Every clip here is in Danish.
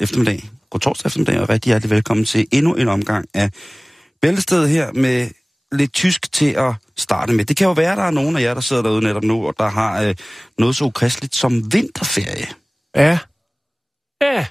Eftermiddag. God torsdag eftermiddag, og rigtig hjertelig velkommen til endnu en omgang af Bæltestedet her med lidt tysk til at starte med. Det kan jo være, at der er nogen af jer, der sidder derude netop nu, og der har øh, noget så ukristeligt som vinterferie. Ja. Ja,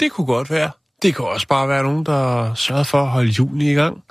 det kunne godt være. Det kan også bare være nogen, der sørger for at holde juni i gang.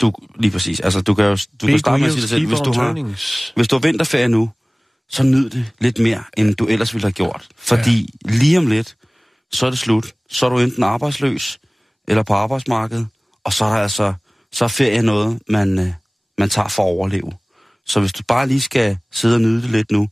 Du, lige præcis. Altså, du kan jo du kan starte med at sige dig selv, hvis du, har, hvis du har vinterferie nu, så nyd det lidt mere, end du ellers ville have gjort. Fordi ja. lige om lidt, så er det slut. Så er du enten arbejdsløs, eller på arbejdsmarkedet, og så er der altså, så er ferie noget, man, øh, man tager for at overleve. Så hvis du bare lige skal sidde og nyde det lidt nu,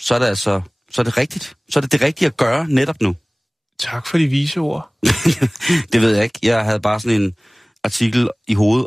så er det altså, så er det rigtigt. Så er det det rigtige at gøre netop nu. Tak for de vise ord. det ved jeg ikke. Jeg havde bare sådan en artikel i hovedet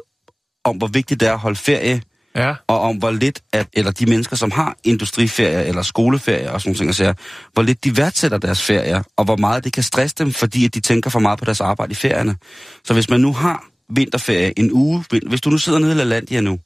om, hvor vigtigt det er at holde ferie, Ja. og om hvor lidt, at, eller de mennesker, som har industriferie eller skoleferie og sådan nogle ting, sager, hvor lidt de værdsætter deres ferier, og hvor meget det kan stresse dem, fordi at de tænker for meget på deres arbejde i ferierne. Så hvis man nu har vinterferie en uge, hvis du nu sidder nede i LaLandia nu,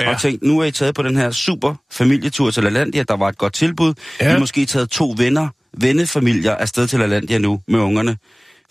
ja. Og tænkt, nu er I taget på den her super familietur til LaLandia, der var et godt tilbud, ja. I måske taget to venner, vennefamilier afsted til LaLandia nu med ungerne,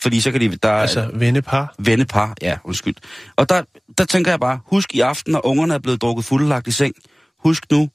fordi så kan de, der er Altså, vennepar. vennepar, ja, undskyld. Og der, der tænker jeg bare, husk i aften, når ungerne er blevet drukket fuldt lagt i seng, husk nu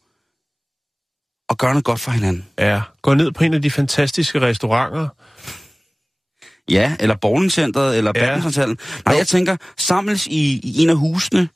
at gøre noget godt for hinanden. Ja. Gå ned på en af de fantastiske restauranter. Ja, eller bowlingcenteret, eller Ja. badmintonhallen. Nej, jeg tænker, samles i, i en af husene,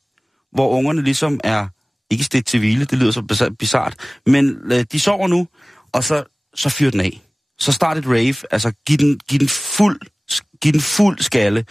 hvor ungerne ligesom er, ikke stedt til hvile, det lyder så bizart, men øh, de sover nu, og så, så fyr den af. Så start et rave, altså giv den, giv den fuld, giv den fuld skalle.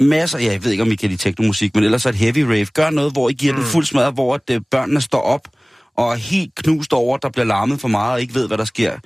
Masser, ja, jeg ved ikke, om I kan lide teknomusik, men ellers er et heavy rave. Gør noget, hvor I giver mm. den fuld smadret, hvor at, øh, børnene står op og er helt knust over, der bliver larmet for meget og ikke ved, hvad der sker.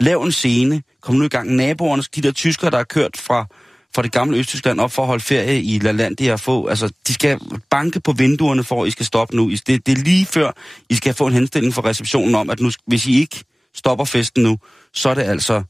Lav en scene, kom nu i gang. Naboerne, de der tyskere, der har kørt fra, fra det gamle Østtyskland op for at holde ferie i LaLandia og få, altså, de skal banke på vinduerne for, at I skal stoppe nu. Det, det er lige før, I skal få en henstilling fra receptionen om, at nu, hvis I ikke stopper festen nu, så er det altså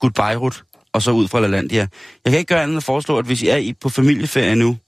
goodbye rut, og så ud fra LaLandia. Jeg kan ikke gøre andet end at foreslå, at hvis I er i- på familieferie nu,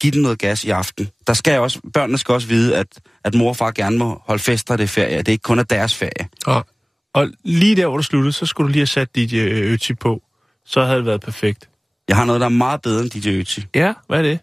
giv den noget gas i aften. Der skal jeg også, børnene skal også vide, at, at mor og far gerne må holde fester, det er ferie. Det er ikke kun af deres ferie. Og, og lige der, hvor du sluttede, så skulle du lige have sat dit øh, Ötzi på. Så havde det været perfekt. Jeg har noget, der er meget bedre end DJ Ötzi. Ja, hvad er det?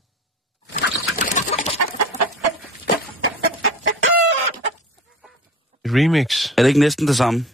Et remix. Er det ikke næsten det samme?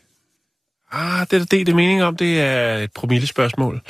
Ah, det er det, det er meningen om, det er et promillespørgsmål.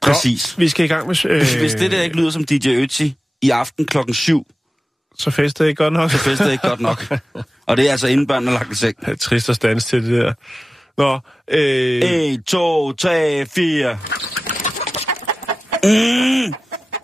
Præcis. Nå, vi skal i gang med... Øh, Hvis det der ikke lyder som DJ Ötzi i aften klokken 7, Så fester det ikke godt nok. så fester det ikke godt nok. Og det er altså inden børnene lagt i seng. Det er trist at stands til det der. Nå, øh, 1, 2, 3, 4. Mm.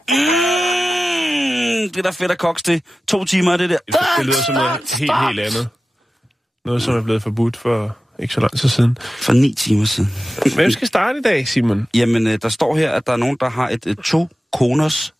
Mm. Det er da fedt at koks til. To timer er det der. det lyder som noget helt, helt andet. Noget, som er blevet forbudt for ikke så lang tid siden. For ni timer siden. Hvem skal starte i dag, Simon? Jamen, øh, der står her, at der er nogen, der har et, et to kroners...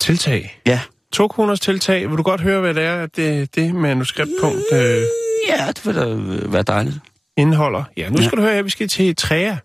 Tiltag. Ja. To kroners tiltag. Vil du godt høre, hvad det er, at det, det manuskriptpunkt øh, Ja, det vil da øh, være dejligt. indeholder? Ja, nu Ja. skal du høre, at vi skal til Træa.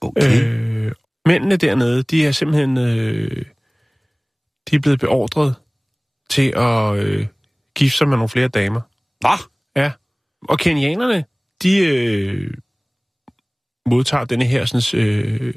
Okay. Øh, mændene dernede, de er simpelthen øh, de er blevet beordret til at øh, gifte sig med nogle flere damer. Hvad? Ja. Og kenianerne, de øh, modtager denne her sådan, øh,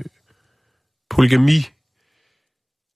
polygami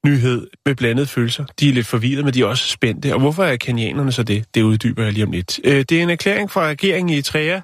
nyhed med blandede følelser. De er lidt forvirrede, men de er også spændte. Og hvorfor er kenianerne så det? Det uddyber jeg lige om lidt. Øh, det er en erklæring fra regeringen i Eritrea,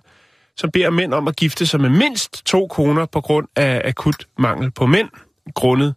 som beder mænd om at gifte sig med mindst to koner på grund af akut mangel på mænd, grundet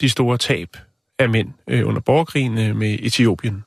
de store tab af mænd øh, under borgerkrigen øh, med Etiopien.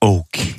Okay.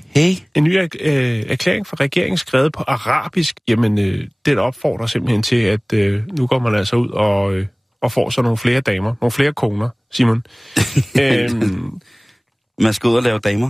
En ny øh, erklæring fra regeringen skrevet på arabisk, jamen øh, den opfordrer simpelthen til, at øh, nu går man altså ud og, øh, og får så nogle flere damer, nogle flere koner, Simon. øhm, Man skal ud og lave damer.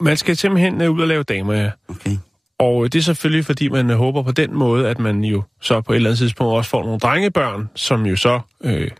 man skal simpelthen øh, ud og lave damer, ja. Okay. Og det er selvfølgelig, fordi man øh, håber på den måde, at man jo så på et eller andet tidspunkt også får nogle drengebørn, som jo så øh,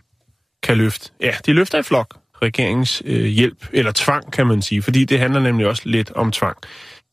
kan løfte. Ja, de løfter i flok regeringens øh, hjælp, eller tvang, kan man sige, fordi det handler nemlig også lidt om tvang.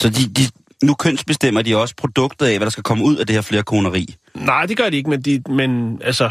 Så de, de, nu kønsbestemmer de også produktet af, hvad der skal komme ud af det her flerkoneri. Nej, det gør de ikke, men, de, men altså,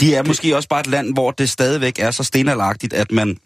De er måske også bare et land, hvor det stadigvæk er så stenalagtigt, at man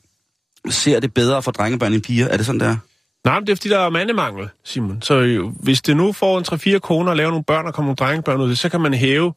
ser det bedre for drengebørn end piger. Er det sådan, der? nej, men det er fordi, der er mandemangel, Simon. Så jo, hvis det nu får en 3-4 koner og laver nogle børn og kommer nogle drengebørn ud, det, så kan man hæve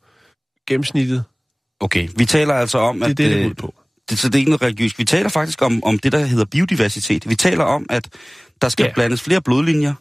gennemsnittet. Okay, vi taler altså om, Det er at... det, det øh, ud på. Det, så det er ikke noget religiøst. Vi taler faktisk om, om det, der hedder biodiversitet. Vi taler om, at der skal yeah. blandes flere blodlinjer,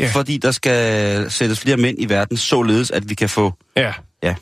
yeah. fordi der skal sættes flere mænd i verden, således at vi kan få... Ja. Ja,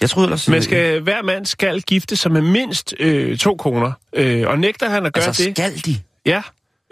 jeg troede ellers... Man skal, hver mand skal gifte sig med mindst øh, to koner. Øh, og nægter han at gøre Altså, det... skal de? Ja,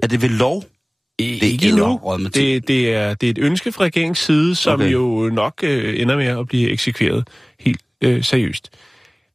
Er det ved lov? det er ikke endnu. Det, det, er, det er et ønske fra regeringens side, som. Okay. jo nok øh, ender med at blive eksekveret helt øh, seriøst.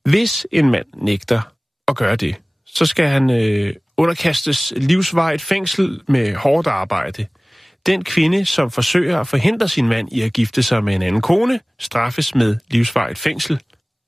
Hvis en mand nægter at gøre det, så skal han øh, underkastes livsvarigt fængsel med hårdt arbejde. Den kvinde, som forsøger at forhindre sin mand i at gifte sig med en anden kone, straffes med livsvarigt fængsel.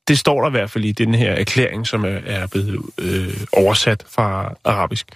Det står der i hvert fald i den her erklæring, som er, er blevet øh, oversat fra arabisk.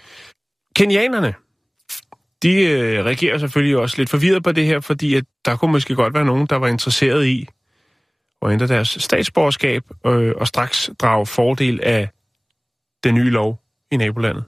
Kenianerne, de øh, reagerer selvfølgelig også lidt forvirret på det her, fordi at der kunne måske godt være nogen, der var interesseret i at ændre deres statsborgerskab øh, og straks drage fordel af den nye lov i nabolandet.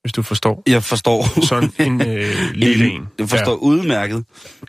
Hvis du forstår. Jeg forstår. Sådan en øh, lille en. Jeg forstår ja. udmærket.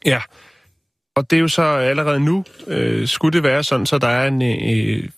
Ja. Og det er jo så allerede nu, øh, skulle det være sådan, så der er en... Øh,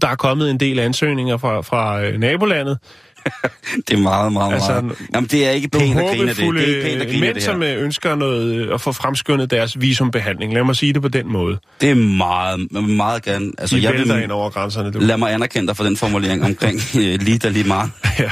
der er kommet en del ansøgninger fra, fra øh, nabolandet. Det er meget, meget, Altså, meget. Jamen, det er ikke pænt at grine det. Det er ikke pænt at grine mænd, det som her. øh, ønsker noget, øh, at få fremskyndet deres visumbehandling. Lad mig sige det på den måde. Det er meget, meget gerne. Altså, De jeg vil ind over grænserne. Du. lad mig anerkende dig for den formulering omkring øh, lige der lige meget. Ja.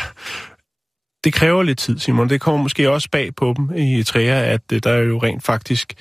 Det kræver lidt tid, Simon. Det kommer måske også bag på dem i Træer, at der jo rent faktisk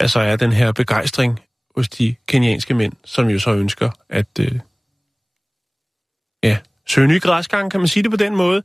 altså er den her begejstring hos de kenianske mænd, som jo så ønsker at øh, søge nye græsgange, kan man sige det på den måde.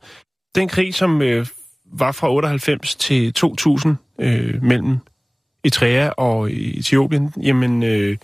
Den krig, som øh, var fra 98 til 2000 øh, mellem Eritrea og Etiopien, jamen øh,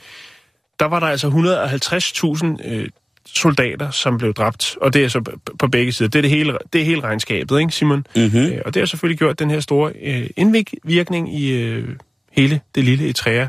der var der altså 150.000 øh, soldater, som blev dræbt, og det er så på begge sider. Det er, det hele, det er hele regnskabet, ikke Simon? Mm-hmm. Øh, og det har selvfølgelig gjort den her store øh, indvirkning i øh, hele det lille Eritrea,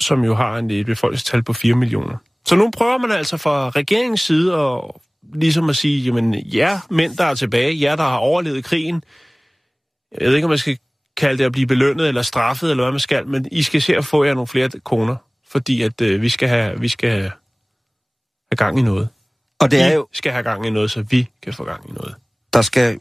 som jo har en, et befolkningstal på 4 millioner. Så nu prøver man altså fra regeringens side at ligesom at sige, jamen jer mænd, der er tilbage, jer, der har overlevet krigen, jeg ved ikke, om man skal kalde det at blive belønnet eller straffet, eller hvad man skal, men I skal se at få jer nogle flere koner, fordi at øh, vi skal have, vi skal have gang i noget. Og det er jo, skal have gang i noget, så vi kan få gang i noget. der skal,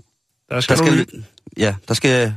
Der skal, der nogle... skal, ja, der skal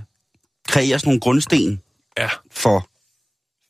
kreeres nogle grundsten Ja, for,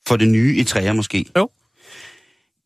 for det nye i træer måske. Jo.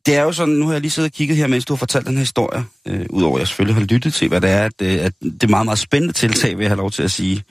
Det er jo sådan, nu har jeg lige siddet og kigget her, mens du har fortalt den her historie, øh, udover at jeg selvfølgelig har lyttet til, hvad det er, at, øh, at det er meget, meget spændende tiltag, vil jeg have lov til at sige.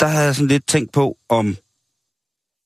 Der har jeg sådan lidt tænkt på, om,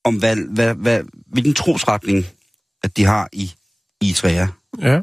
om hvad, hvad, hvad, hvilken trosretning, at de har i, i træer. ja.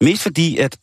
Mest fordi, at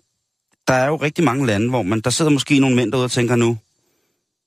der er jo rigtig mange lande, hvor man, der sidder måske nogle mænd derude og tænker nu,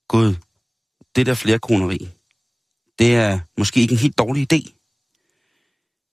Gud, det der flerkroneri, det er måske ikke en helt dårlig idé.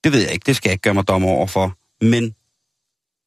Det ved jeg ikke, det skal jeg ikke gøre mig dommer over for. Men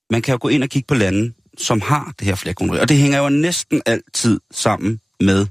man kan jo gå ind og kigge på lande, som har det her flerkroneri. Og det hænger jo næsten altid sammen med,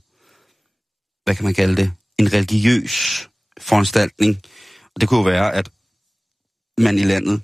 hvad kan man kalde det, en religiøs foranstaltning. Og det kunne jo være, at man i landet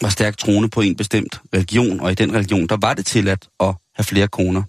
var stærkt troende på en bestemt religion, og i den religion, der var det tilladt at have flere koner.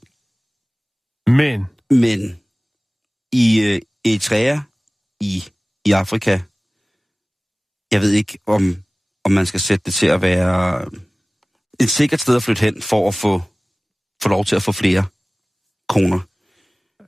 Men, Men i øh, Eritrea, i, i Afrika, jeg ved ikke, om, om man skal sætte det til at være et sikkert sted at flytte hen, for at få, få lov til at få flere koner.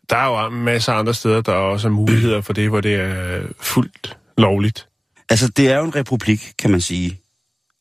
der er jo masser af andre steder, der er også muligheder for det, hvor det er fuldt lovligt. Altså, det er jo en republik, kan man sige.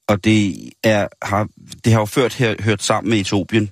Og det, er, har, det har jo ført her, hørt sammen med Etiopien.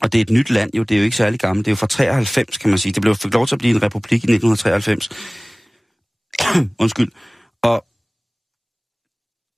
Og det er et nyt land jo, det er jo ikke særlig gammelt. Det er jo fra 93, kan man sige. Det blev fik lov til at blive en republik i 1993. Undskyld. Og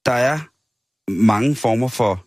der er mange former for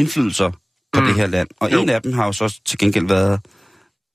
indflydelser på Mm. det her land. Og Jo. en af dem har jo så til gengæld været,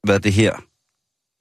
været det her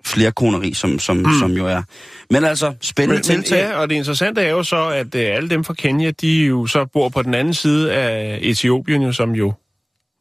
flerkoneri, som, som, mm. som jo er. Men altså, spændende Men, ja, og det interessante er jo så, at øh, alle dem fra Kenya, de jo så bor på den anden side af Etiopien, jo, som jo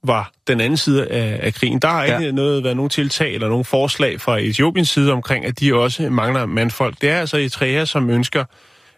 var den anden side af, af krigen. Der har ikke ja. noget, været nogen tiltag eller nogen forslag fra Etiopiens side omkring, at de også mangler mandfolk. Det er altså Eritrea, som ønsker,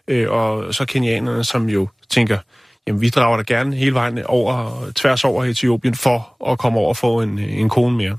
øh, og så kenianerne, som jo tænker, jamen vi drager da gerne hele vejen over, tværs over Etiopien for at komme over og få en, en kone mere.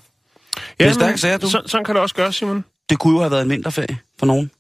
er men stærkt, sagde du. Så, sådan kan det også gøres, Simon. Det kunne jo have været en vinterferie for nogen.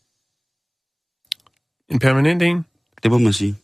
En permanent en. Det må man sige.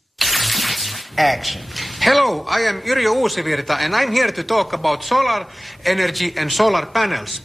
Action. Hello, I am Yrjö Uusivirta and I'm here to talk about solar energy and solar panels.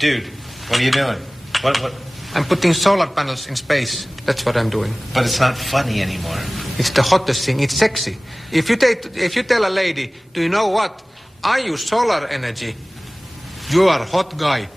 Dude, what are you doing? What, what? I'm putting solar panels in space. That's what I'm doing. But it's not funny anymore. It's the hottest thing. It's sexy. If you take, if you tell a lady, do you know what? I use solar energy. You are a hot guy.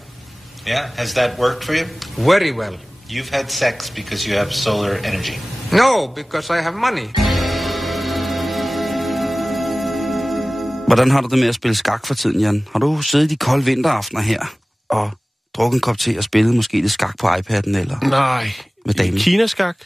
Yeah? Has that worked for you? Very well. You've had sex because you have solar energy. No, because I have money. Hvordan har du det med at spille skak for tiden, Jan? Har du siddet i de kolde vinteraftener her og drukket en kop te og spillet måske lidt skak på iPad'en eller Nej. Med damen. Kinaskak.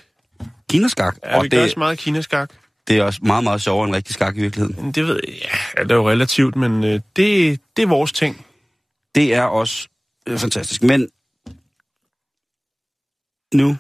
kinaskak? Ja, og vi det, også meget kinaskak. det er også meget, meget sjovere end rigtig skak i virkeligheden. Det ved jeg, ja, det er jo relativt, men øh, det, det er vores ting. Det er også øh, fantastisk. Men nu,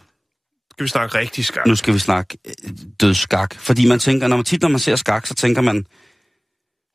Skal vi snakke rigtig skak? nu skal vi snakke øh, dødsskak. Fordi man tænker, når man tit når man ser skak, så tænker man,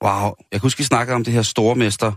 wow, jeg kan huske, vi snakkede om det her stormester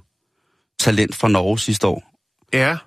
talent fra Norge sidste år. Ja.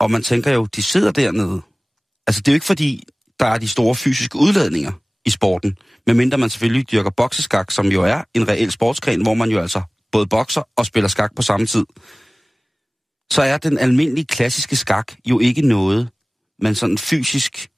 Og man tænker jo, de sidder dernede. Altså, det er jo ikke fordi, der er de store fysiske udladninger i sporten. Medmindre man selvfølgelig dyrker bokseskak, som jo er en reel sportsgren, hvor man jo altså både bokser og spiller skak på samme tid. Så er den almindelige klassiske skak jo ikke noget, man sådan fysisk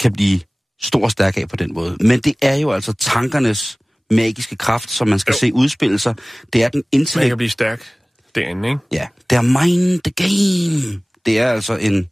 kan blive stor og stærk af på den måde. Men det er jo altså tankernes magiske kraft, som man skal Jo. se udspille sig. Det er den Man intellekt kan blive stærk derinde, ikke? Ja, det er mind the game. Det er altså en...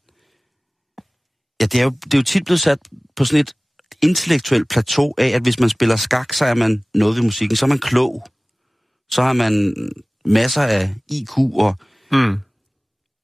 Ja, det er, jo, det er jo tit blevet sat på sådan et intellektuelt plateau af, at hvis man spiller skak, så er man noget ved musikken. Så er man klog. Så har man masser af IQ, og Mm.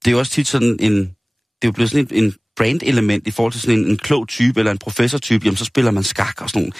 det er jo også tit sådan en... Det er jo blevet sådan en, en brand-element i forhold til sådan en, en klog type eller en professor-type. Jamen, så spiller man skak og sådan nogle.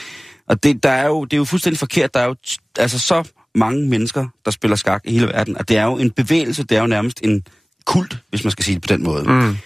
Og det, der er jo, det er jo fuldstændig forkert. Der er jo altså så mange mennesker, der spiller skak i hele verden. Og det er jo en bevægelse, det er jo nærmest en kult, hvis man skal sige det på den måde. Mm.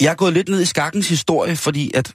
Jeg er gået lidt ned i skakkens historie, fordi at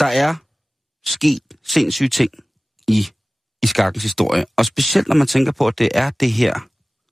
der er sket sindssyge ting i, i skakkens historie. Og specielt når man tænker på, at det er det her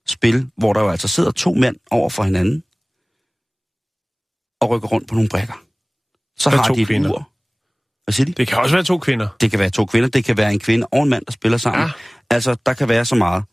spil, hvor der jo altså sidder to mænd over for hinanden og rykker rundt på nogle brækker. Så Og har de et kvinder. ur. Hvad siger de? Det kan også være to kvinder. Det kan være to kvinder, det kan være en kvinde og en mand, der spiller sammen. Ja. Altså, der kan være så meget.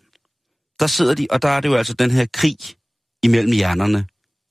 Der sidder de, og der er det jo altså den her krig imellem hjernerne,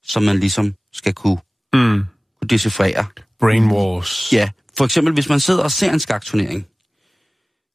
som man ligesom skal kunne, Mm. kunne decifrere. Brain Wars. Ja, for eksempel hvis man sidder og ser en skakturnering.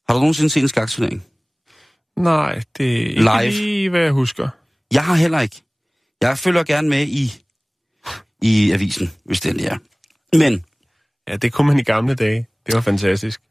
Har du nogensinde set en skakturnering? Nej, det er ikke Live. lige, hvad jeg husker. Jeg har heller ikke. Jeg følger gerne med i, i avisen, hvis det er. Men Ja, det kunne man i gamle dage. Det var fantastisk.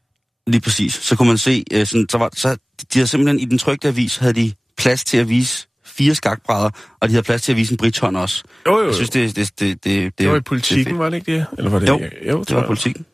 lige præcis, så kunne man se, øh, sådan, så, var, så de havde simpelthen i den trygte avis, havde de plads til at vise fire skakbrædder, og de havde plads til at vise en brithånd også. Jo, jo, Jeg synes, det, det, det, det, det, det var i det politikken, fedt. var det ikke det? Eller var det Jo, jo Det var jeg. politikken.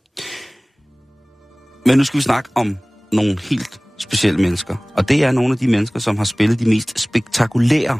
Men nu skal vi snakke om nogle helt specielle mennesker. Og det er nogle af de mennesker, som har spillet de mest spektakulære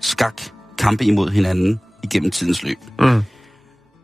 skakkampe imod hinanden igennem tidens løb. Mm.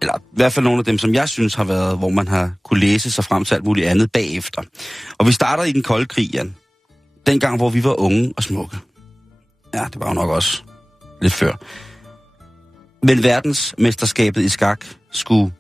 Eller i hvert fald nogle af dem, som jeg synes har været, hvor man har kunne læse sig frem til alt muligt andet bagefter. Og vi starter i den kolde krig, Jan. Dengang, hvor vi var unge og smukke. Ja, det var jo nok også lidt før. Men verdensmesterskabet i skak skulle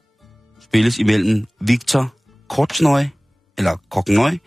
spilles imellem Viktor Korchnoi, eller Korchnoi,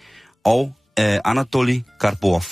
og øh, Anatoly Karbov.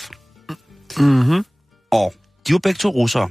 Mm-hmm. Og de var begge to russere.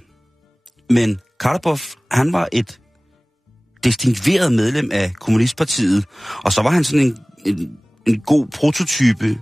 Men Karbov, han var et distingueret medlem af Kommunistpartiet, og så var han sådan en, en, en god prototype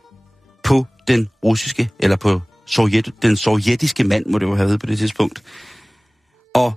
på den russiske, eller på sovjet, den sovjetiske mand, må det jo have været på det tidspunkt. Og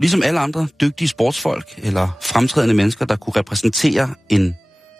ligesom alle andre dygtige sportsfolk, eller fremtrædende mennesker, der kunne repræsentere en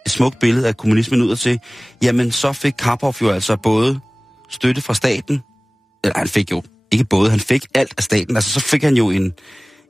et smukt billede af kommunismen ud til, jamen så fik Karpov jo altså både støtte fra staten, eller han fik jo ikke både, han fik alt af staten, altså så fik han jo en,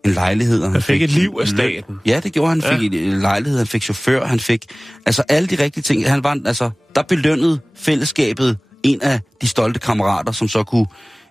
en lejlighed. og Han fik et liv af staten. Ja, det gjorde han. Han fik en lejlighed, han fik chauffør, han fik... Altså alle de rigtige ting. Han var, altså, der belønnede fællesskabet en af de stolte kammerater, som så kunne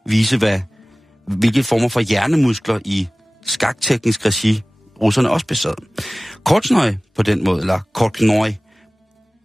vise, hvad, hvilke former for hjernemuskler i skakteknisk regi russerne også besad. Kortsnøj på den måde, eller Kortnøj,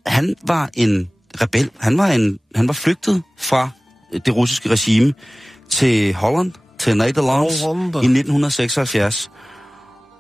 han var en rebel. Han var, en, han var flygtet fra det russiske regime til Holland, til Nederlands Holland. i 1976.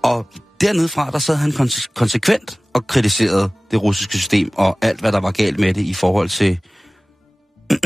Og dernede fra, der sad han konse- konsekvent og kritiserede det russiske system og alt, hvad der var galt med det i forhold til...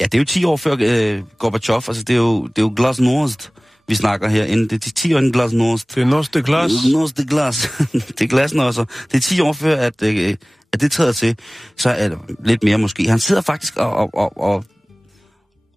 ja, det er jo 10 år før øh, Gorbachev, altså det er jo, det er jo glasnost, vi snakker her. Det er 10 år inden glasnost. Det er Noste Glas. Nos det glas. det er glasnosser. Det er 10 år før, at, øh, at det træder til. Så er det lidt mere måske. Han sidder faktisk og, og, og, og,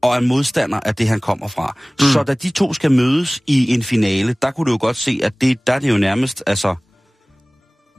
og er modstander af det, han kommer fra. Mm. Så da de to skal mødes i en finale, der kunne du jo godt se, at det, der er det jo nærmest, altså...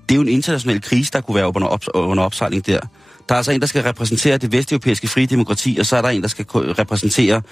Det er jo en international krise, der kunne være under, op, under opsejling der. Der er altså en, der skal repræsentere det vesteuropæiske frie demokrati, og så er der en, der skal repræsentere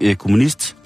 øh, kommunist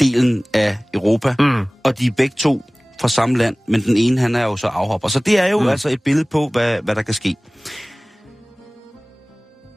delen af Europa, mm. og de er begge to fra samme land, men den ene, han er jo så afhopper. Så det er jo mm. altså et billede på, hvad, hvad der kan ske.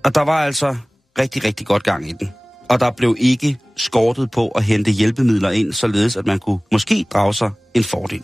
Og der var altså rigtig, rigtig godt gang i den. Og der blev ikke skortet på at hente hjælpemidler ind, således at man kunne måske drage sig en fordel.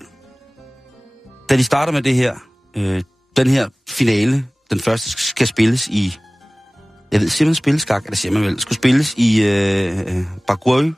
Da de starter med det her, øh, den her finale, den første skal spilles i, jeg ved, siger man spilleskak, eller siger man vel, skulle spilles i øh, øh, Baguio,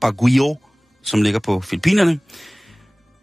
Baguio, som ligger på Filippinerne.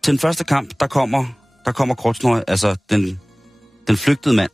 Til den første kamp, der kommer, der kommer Kortsnøj, altså den, den flygtede mand,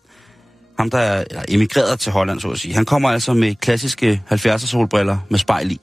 ham der er emigreret til Holland, så at sige. Han kommer altså med klassiske 70'er solbriller med spejl i.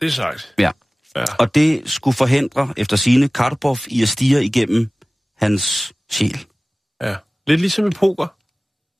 Det er sagt. Ja. Ja. Og det skulle forhindre, efter sine Karpov i at stige igennem hans sjæl. ja. Lidt ligesom i poker.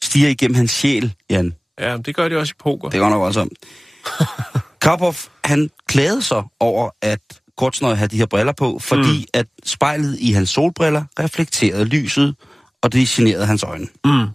Stiger igennem hans sjæl, Jan. Ja, det gør de også i poker. Det går nok voldsomt. Karpov, han klagede sig over, at Kortsnøj havde de her briller på, fordi mm. at spejlet i hans solbriller reflekterede lyset, og det generede hans øjne. Mm.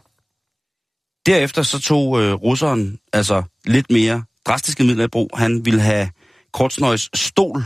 Derefter så tog øh, russeren altså lidt mere drastiske midler i brug. Han ville have Kortsnøjs stol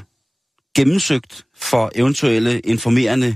gennemsøgt for eventuelle informerende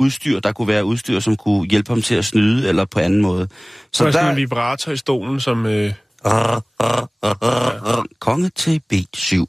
udstyr, der kunne være udstyr, som kunne hjælpe ham til at snyde eller på anden måde. Så er der sådan en vibrator i stolen, som... Øh, Konge til B7.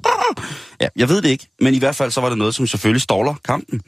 ja, jeg ved det ikke, men i hvert fald så var det noget, som selvfølgelig ståler kampen.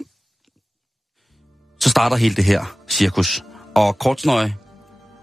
Så starter hele det her cirkus. Og Kortsnøj,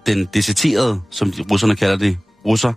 den deserterede, som de russerne kalder det, russer,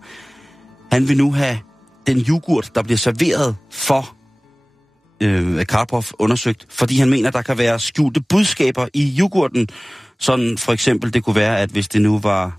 han vil nu have den yoghurt, der bliver serveret for øh, Karpov undersøgt, fordi han mener, der kan være skjulte budskaber i yoghurten. Sådan for eksempel, det kunne være, at hvis det nu var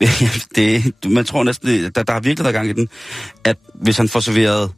det, man tror næsten, det, der, der har virkelig været gang i den, at hvis han får serveret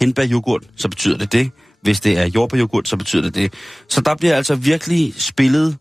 hindbærjoghurt, så betyder det det. Hvis det er jordbærjoghurt, så betyder det det. Så der bliver altså virkelig spillet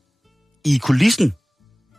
i kulissen,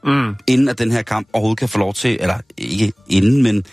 mm. inden at den her kamp overhovedet kan få lov til, eller ikke inden, men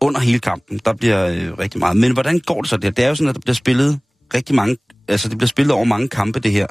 under hele kampen, der bliver øh, rigtig meget. Men hvordan går det så der? Det er jo sådan, at der bliver spillet rigtig mange, altså det bliver spillet over mange kampe, det her.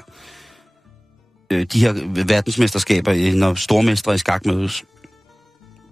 Øh, de her verdensmesterskaber, øh, når stormestre i skak mødes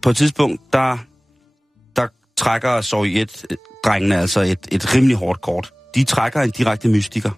på et tidspunkt, der, der trækker Sovjet-drengene altså et, et rimelig hårdt kort. De trækker en direkte mystiker.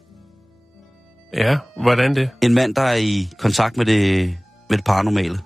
Ja, hvordan det? En mand, der er i kontakt med det, med det paranormale.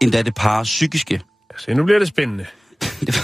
Endda det parapsykiske. Altså, nu bliver det spændende.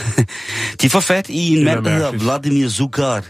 De får fat i en Det mand, der hedder. Vladimir Zugar.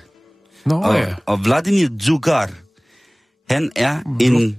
Nå Og, ja. og Vladimir Zugar, han er en,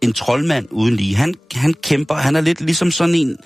en troldmand uden lige. Han, han kæmper, han er lidt ligesom sådan en,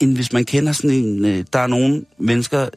en hvis man kender sådan en, øh, der er nogle mennesker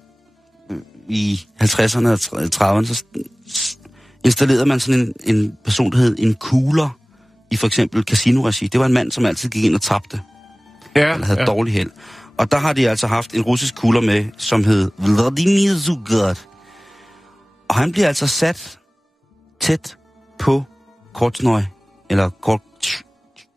i 50'erne og 30'erne, så installerede man sådan en, en person, der hed en kugler i for eksempel casino-regi. Det var en mand, som altid gik ind og tabte, Ja, eller havde ja. dårlig held. Og der har de altså haft en russisk kugler med, som hed Vladimir Zugar. Og han bliver altså sat tæt på Kortsnøj, eller Korts-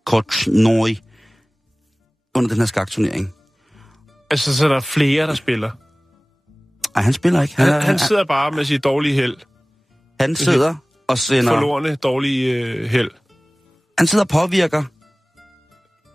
Kortsnøj, under den her skakturnering. Altså, så er der flere, der spiller. Ej, han spiller ikke. Han, er- han sidder bare med sit dårlige held. han sidder og sender... Forlorene dårlige øh, held. han sidder og påvirker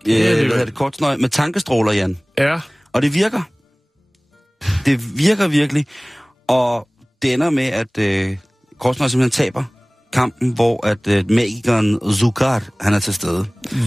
øh, det er hvad det, kortsnøj, med tankestråler, Jan. Ja. Og det virker. Det virker virkelig. Og det ender med, at øh, kortsnøj simpelthen taber kampen, hvor at øh, magikeren Zucar, han er til stede.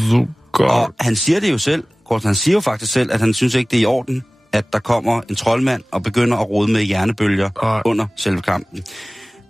Zucker. Og han siger det jo selv, Kort, han siger jo faktisk selv, at han synes ikke, det er i orden, at der kommer en troldmand og begynder at rode med hjernebølger Nej. under selve kampen.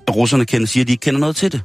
Russerne kender, siger, at de ikke kender noget til det.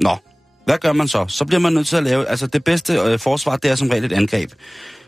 Nå, hvad gør man så? Så bliver man nødt til at lave... Altså, det bedste øh, forsvar, det er som regel et angreb.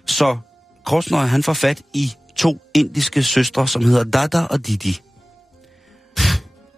Så Korsnøj, han får fat i to indiske søstre, som hedder Dada og Didi.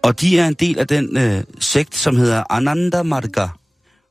Og de er en del af den øh, sekt, som hedder Ananda Marga.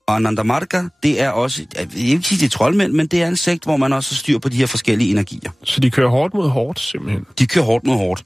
Og Ananda Marga, det er også, jeg vil ikke sige, det er troldmænd, men det er en sekt, hvor man også har styr på de her forskellige energier. Så de kører hårdt mod hårdt, simpelthen. De kører hårdt mod hårdt.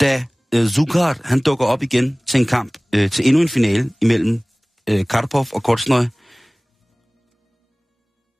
Da øh, Zucart, han dukker op igen til en kamp, øh, til endnu en finale imellem øh, Karpov og Kortsnøj,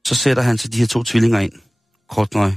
så sætter han til de her to tvillinger ind, Kortsnøj,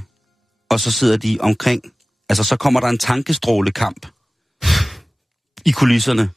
og så sidder de omkring, altså så kommer der en tankestrålekamp i kulisserne.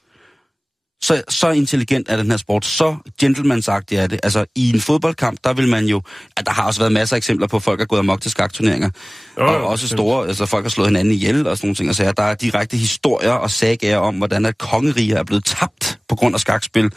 Så, så intelligent er den her sport, så gentleman-agtig er det. Altså, i en fodboldkamp, der vil man jo... Ja, der har også været masser af eksempler på, at folk er gået amok til skakturneringer. Jo, og også store, altså folk har slået hinanden ihjel og sådan nogle ting. Og sager. der er direkte historier og sagager om, hvordan at kongeriger er blevet tabt på grund af skakspil.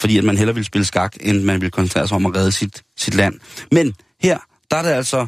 Fordi at man hellere vil spille skak, end man vil koncentrere sig om at redde sit, sit land. Men her, der er det altså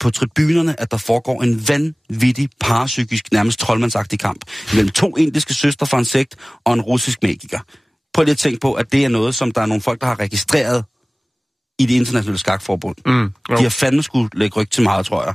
på tribunerne, at der foregår en vanvittig, parapsykisk, nærmest troldmandsagtig kamp mellem to indiske søstre fra en sekt og en russisk magiker. Prøv lige at tænke på, at det er noget, som der er nogle folk, der har registreret i det internationale skakforbund. Mm. Jo. De har fandme skulle lægge ryg til meget, tror jeg.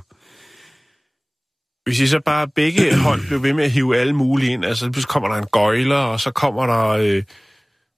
Hvis I så bare begge hold blev ved med at hive alle mulige ind, altså pludselig kommer der en gøjler, og så kommer der, øh,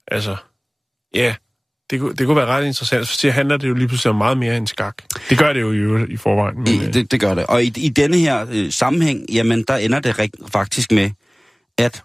altså, ja, det, kunne- det kunne være ret interessant, for så handler det jo lige pludselig om meget mere end skak. Det gør det jo i, øvrigt i forvejen. Men, I, øh, det, det gør det. Og i, i denne her øh, sammenhæng, jamen, der ender det rigt, faktisk med, at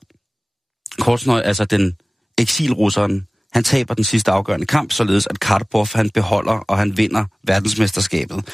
Kortsnøj, altså den eksilrusseren, han taber den sidste afgørende kamp, således at Karpov, han beholder, og han vinder verdensmesterskabet.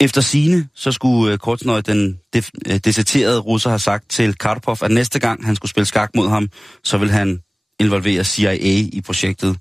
Efter sine så skulle øh, Kortsnøj, den øh, deserterede russer, have sagt til Karpov, at næste gang han skulle spille skak mod ham, så vil han involvere CIA i projektet.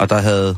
Og der havde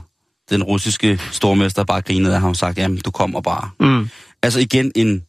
den russiske stormester bare grinet af ham og sagt, jamen, du kommer bare. mm, Altså igen en,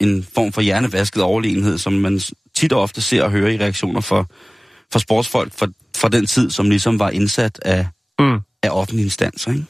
en form for hjernevasket overlegenhed, som man tit og ofte ser og hører i reaktioner for, for sportsfolk fra, fra den tid, som ligesom var indsat af, mm. af offentlige instanser. Ikke?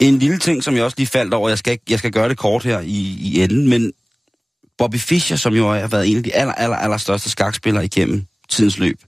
En lille ting, som jeg også lige faldt over, jeg skal, jeg skal gøre det kort her i, i enden, men Bobby Fischer, som jo har været en af de aller, aller, aller største skakspillere igennem tidens løb,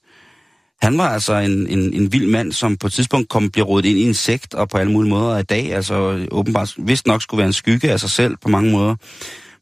han var altså en, en, en vild mand, som på et tidspunkt kom, bliver rodet ind i en sekt, og på alle mulige måder i dag, altså åbenbart vist nok skulle være en skygge af sig selv på mange måder.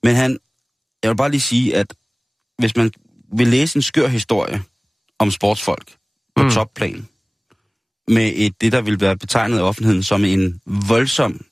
Men han, jeg vil bare lige sige, at hvis man vil læse en skør historie om sportsfolk på mm. Topplan, med et, det, der vil være betegnet af offentligheden som en voldsom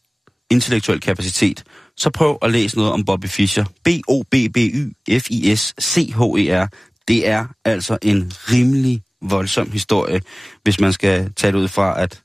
intellektuel kapacitet, så prøv at læse noget om Bobby Fischer. B-O-B-B-Y-F-I-S-C-H-E-R. Det er altså en rimelig voldsom historie, hvis man skal tage det ud fra, at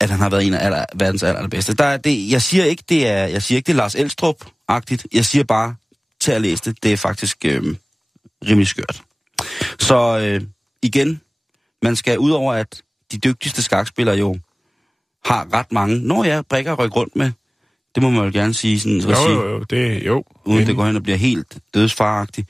at han har været en af aller, verdens aller, allerbedste. Der er det, jeg siger ikke, det er, jeg siger ikke, det er Lars Elstrup-agtigt. Jeg siger bare, til at læse det, det er faktisk øh, rimelig skørt. Så øh, igen, man skal udover at de dygtigste skakspillere jo har ret mange, når jeg brækker ryk rundt med, det må man jo gerne sige, sådan, så Jo, sige, jo, jo, det, jo. uden det går hen og bliver helt dødsfaragtigt.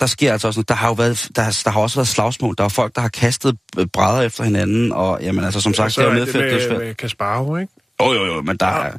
Der sker altså også noget. Der har jo været, der, der har også været slagsmål. Der er folk, der har kastet brædder efter hinanden, og jamen altså, som sagt, så det er jo med, dødsfald. med Kasparov, ikke? Jo, jo, jo, men der er...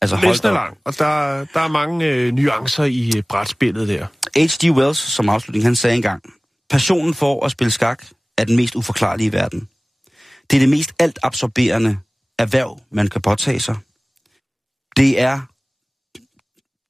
Altså, Listen er lang, og der, der er mange øh, nuancer i øh, brætspillet der. H.G. Wells, som afslutning, han sagde engang, passionen for at spille skak er den mest uforklarlige i verden. Det er det mest altabsorberende erhverv, man kan påtage sig. Det er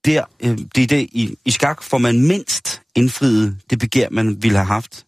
der, øh, det er det i, i skak får man mindst indfriet det begær, man ville have haft.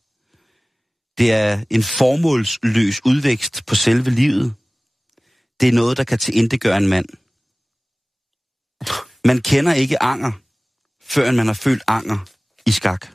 Det er en formålsløs udvækst på selve livet. Det er noget, der kan tilindegøre en mand. Man kender ikke anger, før man har følt anger i skak.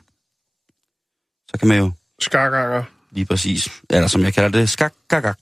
Så kan man jo Skakanger. lige præcis, eller som jeg kalder det, skak, gak, gak.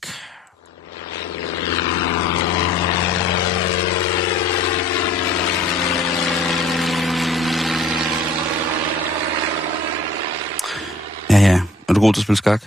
Ja, ja. Er du god til at spille skak?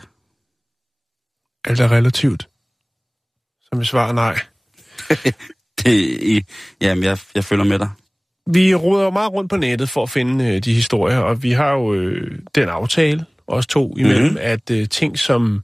Alt er relativt. som vil svare nej. Det, jamen, jeg, jeg følger med dig. Vi roder meget rundt på nettet for at finde øh, de historier, og vi har jo øh, den aftale, os to imellem, Mhm. mm-hmm. at øh, ting, som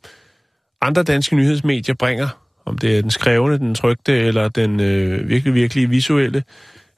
andre danske nyhedsmedier bringer, om det er den skrevne, den trygte eller den øh, virkelig, virkelig visuelle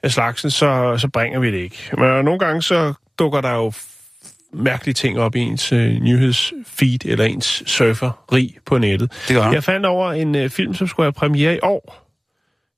af slagsen, så, så bringer vi det ikke. Men nogle gange så dukker der jo mærkelige ting op i ens øh, nyhedsfeed eller ens surferi på nettet. Det gør Jeg fandt over en øh, film, som skulle have premiere i år,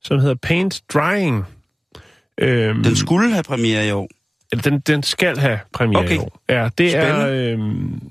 som hedder Paint Drying. Øhm, Den skulle have premiere i år. eller den, den skal have premiere Okay. i år. Ja, det er, øhm,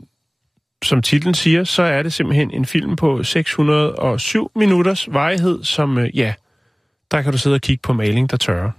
som titlen siger, så er det simpelthen en film på 607 minutters varighed, som, øh, ja, der kan du sidde og kigge på maling, der tørrer.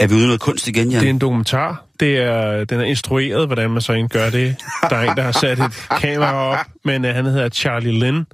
Er vi ude noget kunst igen, Jan? Det er en dokumentar. Det er, den er instrueret, hvordan man så egentlig gør det. Der er en, der har sat et kamera op, men uh, han hedder Charlie Lin.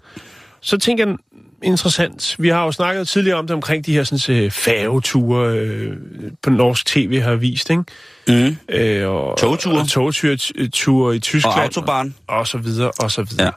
Så tænker jeg, interessant. Vi har jo snakket tidligere om det omkring de her sådan, færgeture øh, på norsk tv har vist, ikke? Mm. Øh, og, Togture. Og togture i Tyskland. Og autobahn. Og så videre, og så videre. Ja.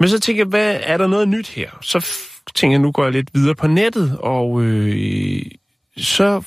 Men så tænker jeg, hvad er der noget nyt her? Så tænker jeg, nu går jeg lidt videre på nettet, og øh, så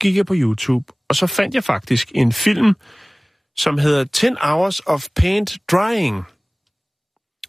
gik jeg på YouTube, og så fandt jeg faktisk en film, som hedder 10 Hours of Paint Drying.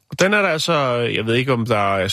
Og den er der altså, jeg ved ikke om der er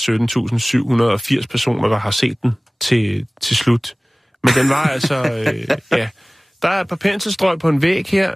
17.780 personer, der har set den til, til slut. Men den var altså, øh, ja, der er et par penselstrøg på en væg her,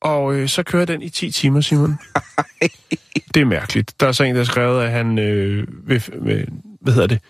og øh, så kører den i 10 timer, Simon. det er mærkeligt. Der er så en, der har skrevet, at han øh, vil, vil, hvad hedder det,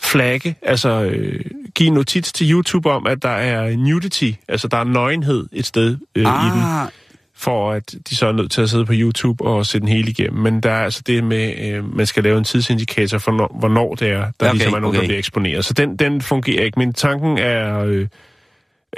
flagge, altså øh, give notits til YouTube om, at der er nudity, altså der er nøgenhed et sted øh, i den, Ah, for at de så er nødt til at sidde på YouTube og se den hele igennem. Men der er altså det med, øh, man skal lave en tidsindikator for, når, hvornår det er, der Okay, okay, ligesom er nogen, okay. der bliver eksponeret. Så den, den fungerer ikke. Men tanken er øh,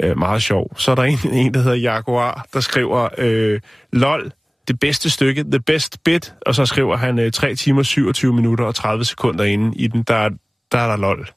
øh, meget sjov. Så er der en, en der hedder Jaguar, der skriver, øh, lol, det bedste stykke, the best bit, og så skriver han øh, 3 timer, 27 minutter og 30 sekunder inde i den, der, er- der er der lol.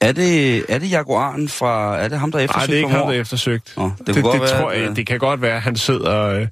er det, er det Jaguaren fra... Er det ham, der Nej, eftersøgte det er ikke ham, der er eftersøgt. Nå, det det, det, være, tror jeg, øh, det kan godt være, at han sidder øh,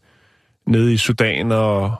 nede i Sudan og,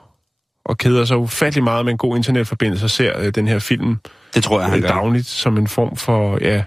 og keder sig ufattelig meget med en god internetforbindelse og ser øh, den her film Det tror jeg, han øh, dagligt som en form for, ja,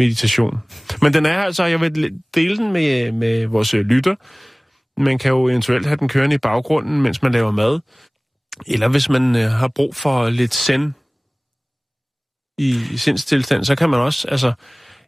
meditation. Men den er altså, jeg vil dele den med, med vores øh, lytter. Man kan jo eventuelt have den kørende i baggrunden, mens man laver mad. Eller hvis man øh, har brug for lidt send i, i sindstilstand, så kan man også, altså,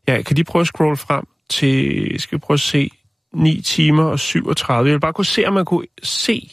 ja, kan de prøve at scrolle frem til, skal vi prøve at se, 9 timer og 37. Jeg vil bare kunne se, om man kunne se.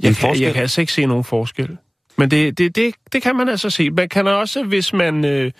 Jeg, kan, forskel? jeg kan altså ikke se nogen forskel. Men det, det, det, det kan man altså se. Man kan også, hvis man øh,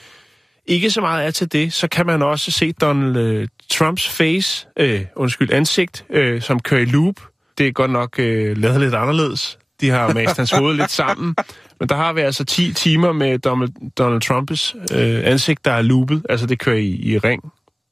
ikke så meget er til det, så kan man også se Donald øh, Trumps face, øh, undskyld, ansigt, øh, som kører i loop. Det er godt nok øh, lavet lidt anderledes. De har mast hans hoved lidt sammen. Men der har vi altså 10 timer med Donald, Donald Trumps øh, ansigt, der er loopet. Altså det kører i, i ring,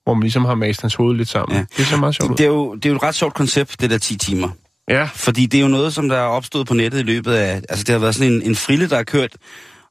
hvor man ligesom har mast hans hoved lidt sammen. Ja. Det ser meget sjovt. Det er, jo, det er jo et ret sjovt koncept, det der 10 timer. Ja, Fordi det er jo noget, som der er opstået på nettet i løbet af... Altså, det har været sådan en, en frille, der har kørt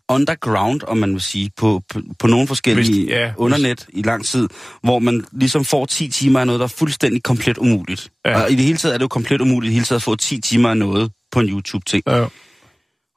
underground, om man vil sige, på, på, på nogle forskellige Hvis- ja, hvis- undernet i lang tid, hvor man ligesom får 10 timer af noget, der er fuldstændig komplet umuligt. Ja. Og i det hele taget er det jo komplet umuligt i hele taget at få 10 timer af noget på en YouTube-ting. ja.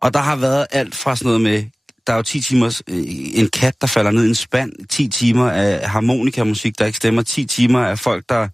Og der har været alt fra sådan noget med, der er jo 10 timers, øh, en kat, der falder ned i en spand, 10 timer af harmonikamusik, der ikke stemmer, 10 timer af folk, der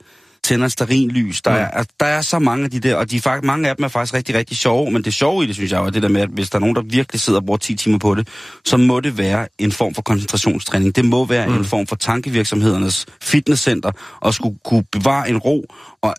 tænder sterinlys. Der, Mm. er, altså, der er så mange af de der, og de er faktisk, mange af dem er faktisk rigtig, rigtig sjove, men det sjove i det, synes jeg, er det der med, at hvis der er nogen, der virkelig sidder og bruger 10 timer på det, så må det være en form for koncentrationstræning. Det må være mm. en form for tankevirksomhedernes fitnesscenter, og skulle kunne bevare en ro, og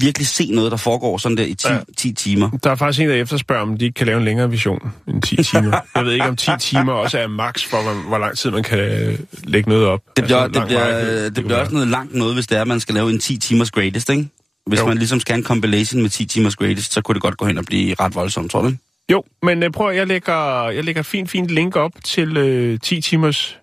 virkelig se noget, der foregår sådan der i 10, Ja. ja. 10 timer. Der er faktisk en, der efterspørger, om de ikke kan lave en længere vision end 10 timer. Jeg ved ikke, om 10 timer også er max for, hvor, hvor lang tid man kan øh, lægge noget op. Det bliver, Altså, det bliver, varighed. det kunne bliver også noget langt noget, hvis det er, at man skal lave en 10 timers greatest, ikke? Hvis Jo. man ligesom skal have en compilation med 10 timers greatest, så kunne det godt gå hen og blive ret voldsomt, tror du? Jo, men øh, prøv at- jeg lægger, jeg lægger et fint, fint link op til øh, 10 timers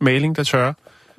maling, der tørrer.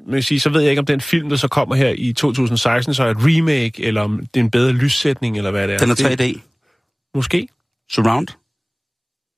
Men sige, så ved jeg ikke, om den film, der så kommer her i 2016, så er et remake, eller om det er en bedre lyssætning, eller hvad det er. Den er Det, 3D. måske. Surround.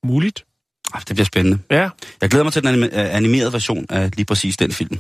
Muligt. Ah, det bliver spændende. Ja. Jeg glæder mig til den øh, animerede version af lige præcis den film.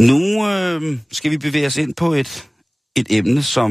Nu øh, skal vi bevæge os ind på et, et emne, som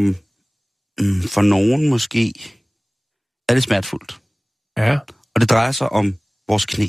mm, for nogen måske er det smertefuldt. Ja. Og det drejer sig om vores knæ.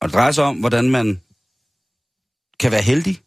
Og det drejer sig om, hvordan man kan være heldig,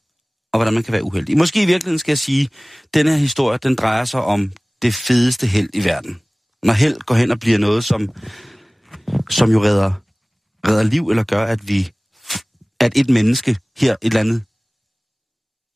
og hvordan man kan være uheldig. Måske i virkeligheden skal jeg sige, at denne her historie, den drejer sig om det fedeste held i verden. Når held går hen og bliver noget, som, som jo redder, redder liv, eller gør, at vi at et menneske her et eller andet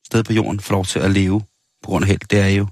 sted på jorden får lov til at leve på grund af held. Det er jo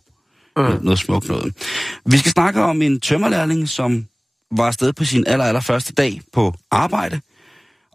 Mm. noget, noget smukt noget. Vi skal snakke om en tømmerlærling, som var afsted på sin aller, aller første dag på arbejde.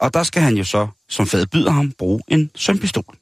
Og der skal han jo så, som fadet byder ham, bruge en sømpistol.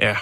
Ja.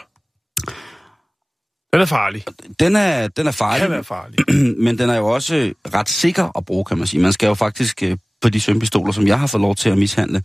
Den er farlig. Den er, den er Kan farlig, være farlig. men den er jo også ret sikker at bruge, kan man sige. Man skal jo faktisk øh, på de sømpistoler, som jeg har fået lov til at mishandle,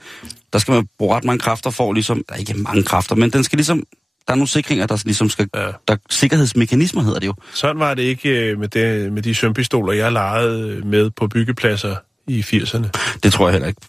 der skal man bruge ret mange kræfter for ligesom, der er ikke mange kræfter, men den skal ligesom, der er nogle sikringer, der ligesom skal, Ja. der sikkerhedsmekanismer hedder det jo. Sådan var det ikke øh, med, det, med de sømpistoler, jeg legede med på byggepladser i 80'erne. Det tror jeg heller ikke.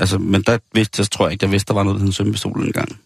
Altså, men der vidste, jeg tror jeg ikke, jeg vidste, der var noget, der hed en sømpistol engang.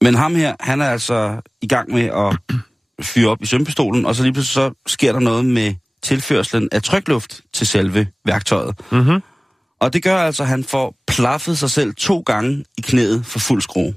Men ham her, han er altså i gang med at fyre op i sømpistolen, og så lige pludselig så sker der noget med tilførslen af trykluft til selve værktøjet. Mm-hmm. Og det gør altså, at han får plaffet sig selv to gange i knæet for fuld skrue.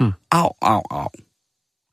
Hmm. Au, au, au.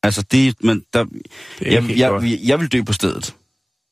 Altså, det, men der, Det er jeg, jeg, jeg, jeg vil dø på stedet.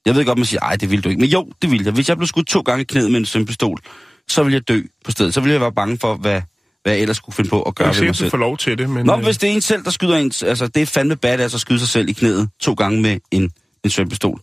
Jeg ved godt, man siger, ej, det vil du ikke. Men jo, det vil jeg. Hvis jeg blev skudt to gange i knæet med en sømpistol, så vil jeg dø på stedet. Så vil jeg være bange for, hvad, hvad jeg ellers skulle finde på at Jeg gøre ved mig selv. får lov til det, men... Nå, øh, hvis det er en selv, der skyder en... Altså, det er fandme badass at skyde sig selv i knæet to gange med en, en sømpistol.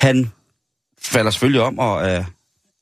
Han falder selvfølgelig om og er,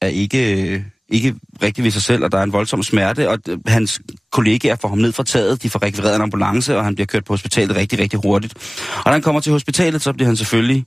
er ikke, øh, ikke rigtig ved sig selv, og der er en voldsom smerte, og hans kollegaer får ham ned fra taget, de får rekvireret en ambulance, og han bliver kørt på hospitalet rigtig, rigtig hurtigt. Og da han kommer til hospitalet, så bliver han selvfølgelig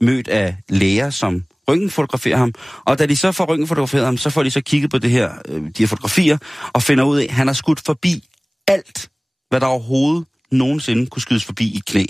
mødt af læger, som røntgenfotograferer ham. Og da de så får røntgenfotograferet ham, så får de så kigget på det her, øh, de her fotografier, og finder ud af, at han har skudt forbi alt, hvad der overhovedet nogensinde kunne skydes forbi i knæ.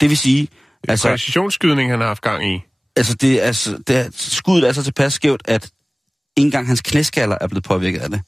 Det vil sige, Altså, altså, præcisionsskydning, han har haft gang i. altså, det, er, altså det er, skuddet er så tilpas skævt, at ikke engang hans knæskaller er blevet påvirket af det.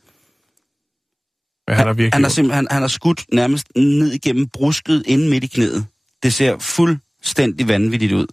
Hvad han har virkelig Han har, gjort. simpelthen, han, han har skudt nærmest ned igennem brusket inde midt i knæet. Det ser fuldstændig vanvittigt ud.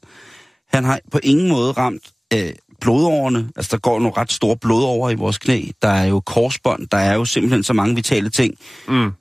Han har på ingen måde ramt øh, blodårene. Altså, der går nogle ret store blodårer i vores knæ. Der er jo korsbånd. Der er jo simpelthen så mange vitale ting, Mm.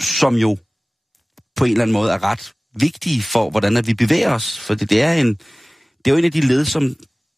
som jo på en eller anden måde er ret vigtige for, hvordan at vi bevæger os. For det, det, er en, det er jo en af de led, som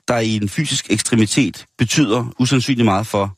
der i en fysisk ekstremitet betyder usandsynligt meget for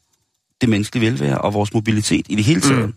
det menneskelige velvære og vores mobilitet i det hele taget. Mm.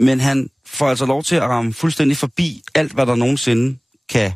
Men han får altså lov til at ramme fuldstændig forbi alt, hvad der nogensinde kan,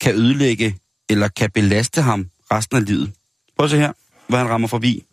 kan ødelægge eller kan belaste ham resten af livet. Prøv at se her, hvad han rammer forbi.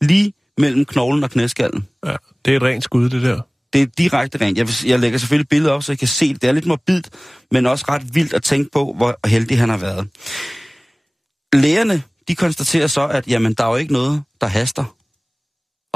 Lige mellem knoglen og knæskallen. Ja, det er et rent skud, det der. Det er direkte rent. Jeg, jeg lægger selvfølgelig billeder op, så I kan se det. Det er lidt morbidt, men også ret vildt at tænke på, hvor heldig han har været. Lægerne, de konstaterer så, at jamen, der er jo ikke noget, der haster.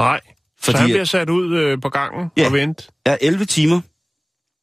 Nej, Fordi... så han bliver sat ud øh, på gangen Ja. og vente. Er 11 timer.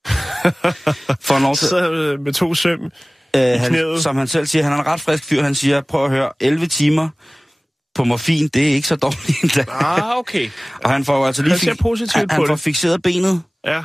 For en til, Så øh, med to søm. øh, han, som han selv siger, han er en ret frisk fyr. Han siger, prøv at høre, 11 timer på morfin, det er ikke så dårligt endda. Ah, okay. Og han får jo altså lige Han ser positivt han, på han får det. fixeret benet, Ja.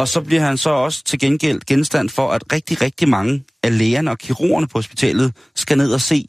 Og så bliver han så også til gengæld genstand for, at rigtig, rigtig mange af lægerne og kirurgerne på hospitalet skal ned og se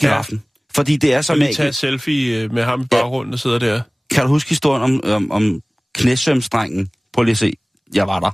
giraffen. Ja. Fordi det er så lige tage et selfie øh, med ham i baggrunden, der sidder der. Kan du huske historien om, om, om knæsømstrengen? Prøv lige at se. Jeg var der.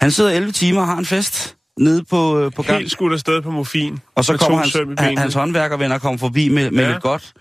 Han sidder 11 timer og har en fest nede på, øh, på gang. Helt skudt afsted på morfin. Og så kommer hans, han, hans håndværkervenner kommer forbi med, med ja. lidt godt.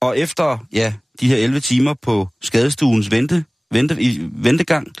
Og efter ja, de her 11 timer på skadestuens vente, vente, i, ventegang,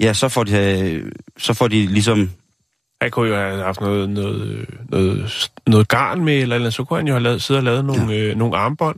ja, så får de, øh, så får de ligesom Han kunne jo have haft noget, noget, øh, noget, noget garn med, eller, eller så kunne han jo have lavet, siddet og lavet nogle, ja. øh, nogle armbånd.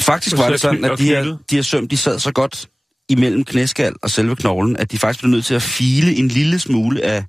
Faktisk var det sådan, at de her, de her søm, de sad så godt imellem knæskal og selve knoglen, at de faktisk blev nødt til at file en lille smule af,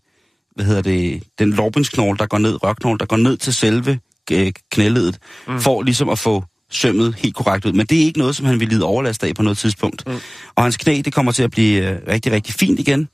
hvad hedder det, den lårbindsknogle, der går ned, rørknogle, der går ned til selve øh, knæledet, mm. for ligesom at få sømmet helt korrekt ud. Men det er ikke noget, som han vil lide overlast af på noget tidspunkt. Mm. Og hans knæ, det kommer til at blive øh, rigtig, rigtig fint igen.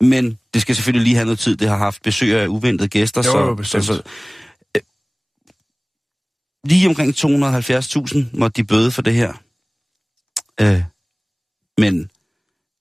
Men det skal selvfølgelig lige have noget tid. Det har haft besøg af uventede gæster. Jo, så, jo, bestemt. så, øh, lige omkring 270.000 måtte de bøde for det her. Øh, men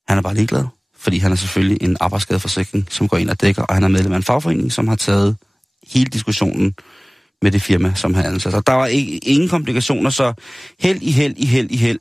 han er bare ligeglad, fordi han er selvfølgelig en arbejdsskadeforsikring, som går ind og dækker, og han er medlem af en fagforening, som har taget hele diskussionen med det firma, som han ansat. Så der var ikke, ingen komplikationer, så held i held i held i held.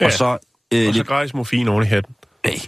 Ja. Og så, øh, Og så lidt, gratis morfin oven i hatten. hey,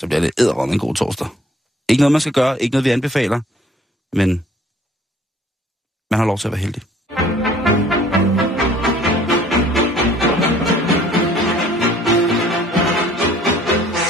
så bliver det æderrømme en god torsdag. Ikke noget, man skal gøre, ikke noget, vi anbefaler, men man har lov til at være heldig.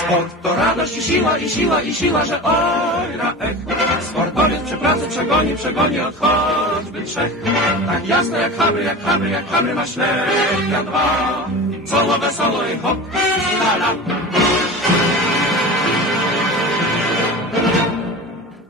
Sport to radość i siła, i siła, i siła, że oj, na ech. Sportowiec przy pracy przegoni, przegoni od choćby trzech. Tak jasne jak habry, jak habry, jak habry ma ślep, ja dwa. Solo, wesoło i hop, la la.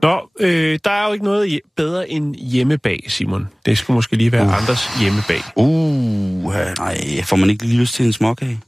Nå, øh, der er jo ikke noget bedre end hjemmebag, Simon. Det skulle måske lige være uh. andres hjemmebag. Uh, nej, får man ikke lige lyst til en småkage?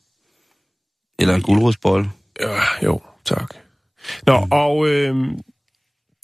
Eller en gulerodsbolle? Ja, jo, tak. Nå, og øh,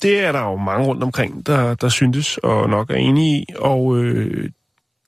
det er der jo mange rundt omkring, der, der syntes og nok er enige i. Og øh,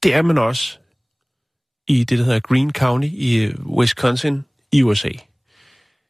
det er man også i det, der hedder Green County i øh, Wisconsin i USA.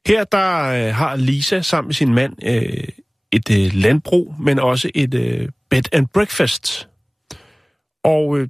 Her der øh, har Lisa sammen med sin mand øh, et øh, landbrug, men også et øh, bed and breakfast. Og øh,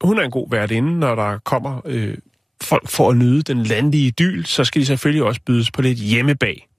hun er en god værtinde, når der kommer øh, folk for at nyde den landlige idyl, så skal de selvfølgelig også bydes på lidt hjemmebag.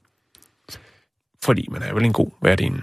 Fordi man er vel en god værtinde.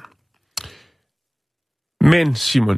Men Simon,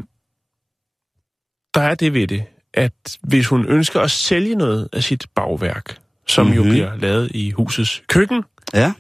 der er det ved det, at hvis hun ønsker at sælge noget af sit bagværk, som mm-hmm. jo Mhm. bliver lavet i husets køkken, Ja.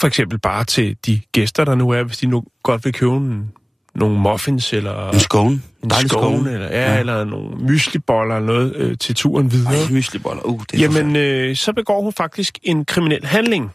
for eksempel bare til de gæster, der nu er, hvis de nu godt vil købe en, nogle muffins, eller En skåne. en Dejlig skåne, eller, ja, ja. eller nogle mysliboller eller noget øh, til turen videre. Ej, mysliboller. Uh, det er Jamen, øh, så begår hun faktisk en kriminel handling.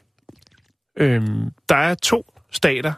Øhm, der er to stater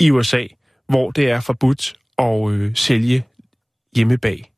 i USA, hvor det er forbudt at øh, sælge hjemmebag.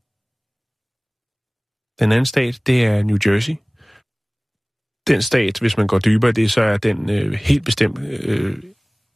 Den anden stat, det er New Jersey. Den stat, hvis man går dybere i det, så er den øh, helt bestemt øh,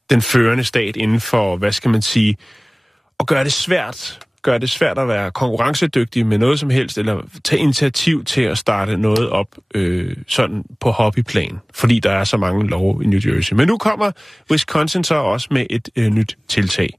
den førende stat inden for, hvad skal man sige, at gøre det svært gøre det svært at være konkurrencedygtig med noget som helst, eller tage initiativ til at starte noget op øh, sådan på hobbyplan, fordi der er så mange love i New Jersey. Men nu kommer Wisconsin så også med et øh, nyt tiltag.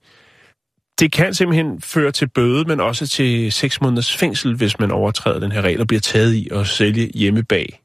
Det kan simpelthen føre til bøde, men også til 6 måneders fængsel, hvis man overtræder den her regel og bliver taget i at sælge hjemmebag.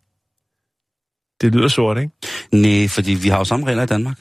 Det lyder sort, ikke? Nej, fordi vi har jo samme regler i Danmark.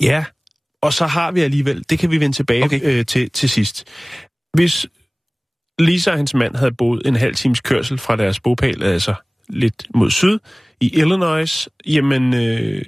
Ja, og så har vi alligevel, det kan vi vende tilbage okay. øh, til, til sidst. Hvis Lisa og hendes mand havde boet en halv times kørsel fra deres bopæl, altså lidt mod syd, i Illinois, jamen, øh,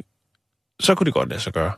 så kunne det godt lade sig gøre.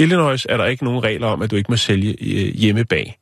Illinois er der ikke nogen regler om, at du ikke må sælge øh, hjemmebag.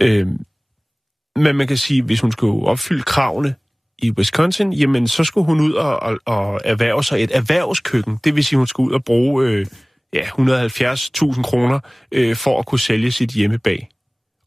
Øh, men man kan sige, hvis hun skulle opfylde kravene i Wisconsin, jamen så skulle hun ud og, og, og erhverve sig et erhvervskøkken. Det vil sige, hun skulle ud og bruge øh, ja, 170.000 kroner øh, for at kunne sælge sit hjemmebag.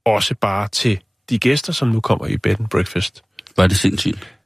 Også bare til de gæster, som nu kommer i bed and breakfast. Var det sindssygt?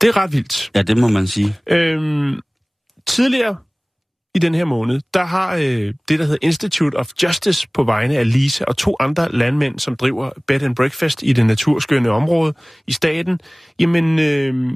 Det er ret vildt. Ja, det må man sige. Øhm, tidligere i den her måned, der har øh, det, der hedder Institute of Justice på vegne af Lisa og to andre landmænd, som driver bed and breakfast i det naturskønne område i staten, jamen, øh,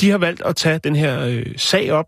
de har valgt at tage den her øh, sag op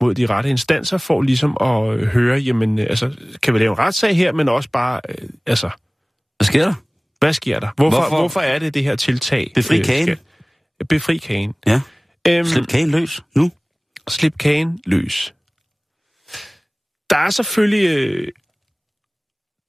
mod de rette instanser, for ligesom at øh, høre, jamen, øh, altså, kan vi lave en retssag her, men også bare, øh, altså, Hvad sker der? hvad sker der? Hvorfor, Hvorfor? hvorfor? er det det her tiltag? Befri øh, kagen. skal- Befri kagen. Ja. Øhm, Slip kagen løs nu. slip kagen løs. Der er selvfølgelig... øh,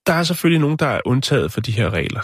Der er selvfølgelig nogen, der er undtaget for de her regler.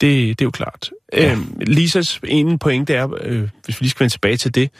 Det, det er jo klart. Ja. Øhm, Lisas ene pointe er, øh, hvis vi lige skal vende tilbage til det,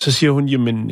så siger hun, jamen,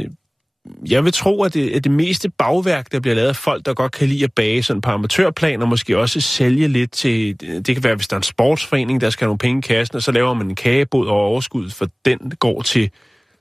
jeg vil tro, at det, at det meste bagværk, der bliver lavet af folk, der godt kan lide at bage sådan på amatørplan, og måske også sælge lidt til, det kan være, hvis der er en sportsforening, der skal have nogle penge i kassen, og så laver man en kagebod og overskud, for den går til,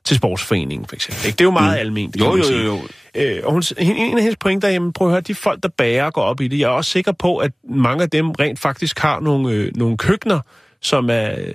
til sportsforeningen, for eksempel. Ikke? Det er jo meget mm. almindeligt, Jo, jo, jo, jo. Øh, og hun, en af hendes pointer, jamen prøv at høre, de folk, der bager, går op i det. Jeg er også sikker på, at mange af dem rent faktisk har nogle, øh, nogle køkkener, som er øh,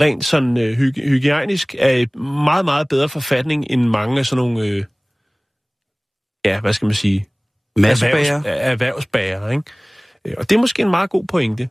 rent sådan øh, hyg- hygiejnisk, er i meget, meget bedre forfatning end mange af sådan nogle, øh, ja, hvad skal man sige, Massebager. erhvervs, erhvervsbager, ikke? Øh, Og det er måske en meget god pointe.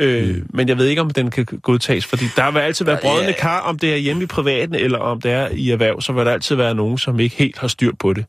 Øh, mm. Men jeg ved ikke, om den kan godtages, fordi der vil altid være brødende ja. kar, om det er hjemme i privaten, eller om det er i erhverv, så vil der altid være nogen, som ikke helt har styr på det.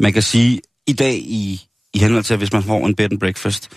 Man kan sige, i dag i, i henhold til, at hvis man får en bed and breakfast,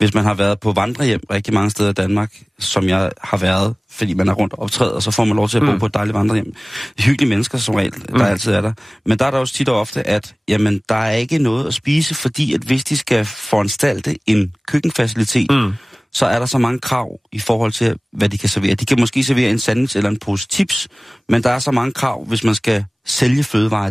hvis man har været på vandrehjem rigtig mange steder i Danmark, som jeg har været, fordi man er rundt og optræder, så får man lov til at bo Mm. på et dejligt vandrehjem. Hyggelige mennesker som regel, der Mm. altid er der. Men der er der også tit og ofte, at jamen, der er ikke noget at spise, fordi at hvis de skal foranstalte en køkkenfacilitet, Mm. så er der så mange krav i forhold til, hvad de kan servere. De kan måske servere en sandwich eller en pose chips, men der er så mange krav, hvis man skal sælge fødevarer i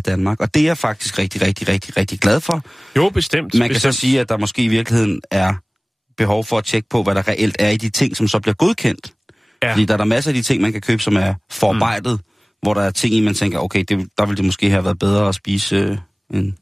Danmark. Og det er jeg faktisk rigtig, rigtig, rigtig, rigtig glad for. Jo, bestemt. Man kan bestemt. så sige, at der måske i virkeligheden er behov for at tjekke på, hvad der reelt er i de ting, som så bliver godkendt. Ja. Fordi der er der masser af de ting, man kan købe, som er forarbejdet, mm. hvor der er ting i, man tænker, okay, det, der ville det måske have været bedre at spise øh, en,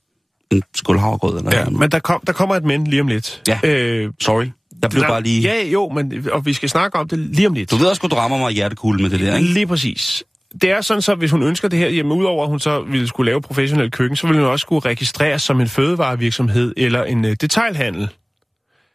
en skål havregrød eller Ja, noget. men der, kom, der kommer et men lige om lidt. Ja. Øh, Sorry, jeg blev der, bare lige... Ja, jo, men, og vi skal snakke om det lige om lidt. Du ved også, du rammer mig hjertekugle med det der, ikke? Lige præcis. Det er sådan så, hvis hun ønsker det her, jamen udover at hun så ville skulle lave professionel køkken, så ville hun også skulle registreres som en fødevarevirksomhed eller en øh, detailhandel.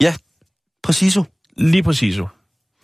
Ja, Præciso. Lige præciso.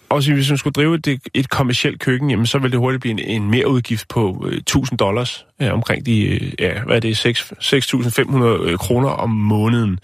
Og hvis man skulle drive et, et kommersielt køkken, jamen, så ville det hurtigt blive en, en mere udgift på øh, 1000 dollars, ja, omkring de, øh, ja, hvad er det, 6 6.500 øh, kroner om måneden.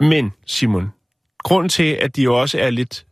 Men, Simon, grunden til, at de jo også er lidt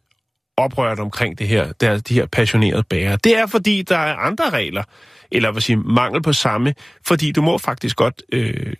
oprørt omkring det her, der, de her passionerede bærere, det er, fordi der er andre regler, eller hvad sige, mangel på samme, fordi du må faktisk godt øh,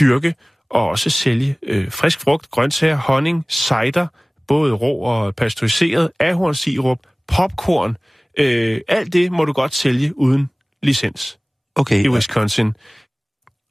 dyrke og også sælge øh, frisk frugt, grøntsager, honning, cider, både rå og pasteuriseret, ahornsirup, popcorn. Øh, alt det må du godt sælge uden licens Okay, i Wisconsin.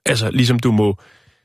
Altså ligesom du må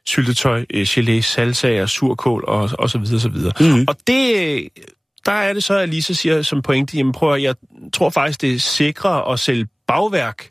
syltetøj, øh, gelé, salsaer, surkål og, og så videre, så videre. Mhm. Og det, øh, der er det så, at Lisa siger som pointe, jamen prøv at, jeg tror faktisk, det er sikrere at sælge bagværk.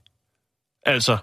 Altså,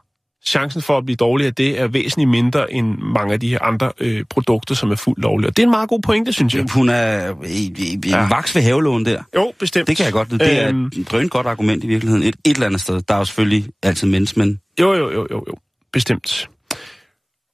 chancen for at blive dårlig af det er væsentligt mindre end mange af de her andre øh, produkter, som er fuldt lovlige. Og det er en meget god pointe, synes jeg. Hun er i, i, i Ja. vaks ved havelån der. Jo, bestemt. Det kan jeg godt lide. Det er Øhm. et drønt godt argument i virkeligheden. Et, et eller andet sted. Der er jo selvfølgelig altid mennesker, men Jo, jo, jo, jo, jo. Bestemt.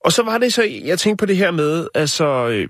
Og så var det så, jeg tænkte på det her med, altså, øh,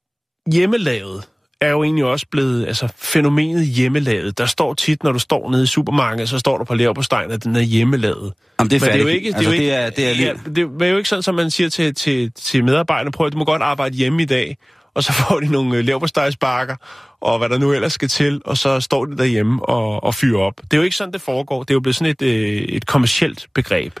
hjemmelavet er jo egentlig også blevet, altså fænomenet hjemmelavet. Der står tit, når du står nede i supermarkedet, så står der på leverpostejen, at den er hjemmelavet. Jamen, det er Men det er jo ikke, det er altså, jo ikke, det er, det er lige... ja, det er jo ikke sådan, som man siger til, til, til medarbejderne, prøv at du må godt arbejde hjemme i dag, og så får de nogle øh, leverpostejsbakker, og hvad der nu ellers skal til, og så står de derhjemme og, og fyrer op. Det er jo ikke sådan, det foregår. Det er jo blevet sådan et, øh, et kommercielt begreb.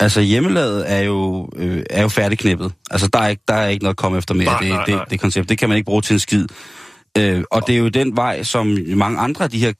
Altså, hjemmelavet er jo, øh, er jo færdigknippet. Altså, der er, ikke, der er ikke noget at komme efter mere. Nej, det, nej, det, nej. det koncept, det kan man ikke bruge til en skid. Øh, og det er jo den vej, som mange andre af de her...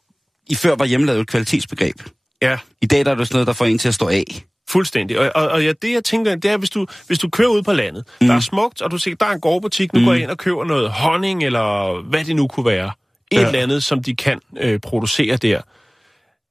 I før var hjemmelavet et kvalitetsbegreb. Ja, I dag der er det sådan noget, der får en til at stå af. Fuldstændig. Og, og, og ja, det jeg tænker, det er, hvis du, hvis du kører ud på landet, mm. der er smukt, og du ser, der er en gårdbutik, nu mm. går jeg ind og køber noget honning, eller hvad det nu kunne være. Et ja. eller andet, som de kan øh, producere der.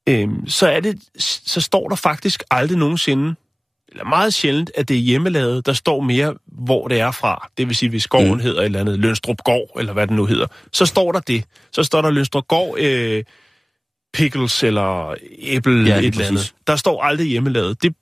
Øhm, så, er det, så står der faktisk aldrig nogensinde, eller meget sjældent, at det er hjemmelavet, der står mere, hvor det er fra. Det vil sige, hvis gården Mm. hedder et eller andet, Lønstrup Gård, eller hvad den nu hedder, så står der det. Så står der Lønstrup Gård, øh, pickles eller æble, Ja, et eller andet. præcis. Der står aldrig hjemmelavet. Det,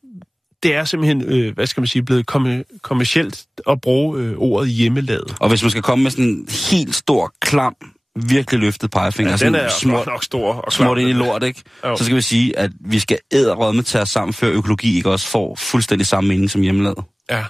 det er simpelthen, øh, hvad skal man sige, blevet kommer- kommercielt at bruge øh, ordet hjemmelavet. Og hvis man skal komme med sådan en helt stor, klam, virkelig løftet pegefinger, Ja, den er små, små, nok stor. Og smurt ind i lort, ikke? Jo. Så skal vi sige, at vi skal æderrødme tage os sammen, før økologi ikke også får fuldstændig samme mening som hjemmelavet. Ja.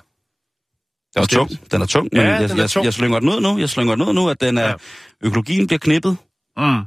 Den er tung. Den er tung, men Ja, jeg, jeg, tung. jeg slynger den ud nu. Jeg slynger den ud nu, at den er, Ja. økologien bliver knippet, Mm.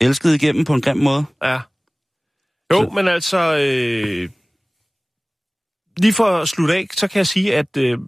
elsket igennem på en grim måde. Ja. Jo, Så- men altså... Øh, lige for at slutte af, så kan jeg sige, at øh,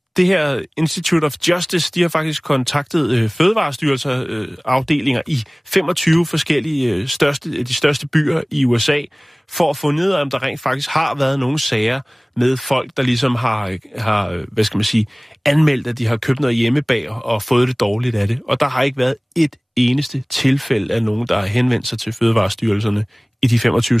det her Institute of Justice, de har faktisk kontaktet øh, fødevarestyrelser øh, afdelinger i 25 forskellige øh, største, de største byer i USA, for at få ned om der rent faktisk har været nogle sager med folk, der ligesom har, øh, har øh, hvad skal man sige, anmeldt, at de har købt noget hjemmebag og fået det dårligt af det. Og der har ikke været et eneste tilfælde af nogen, der har henvendt sig til fødevarestyrelserne i de 25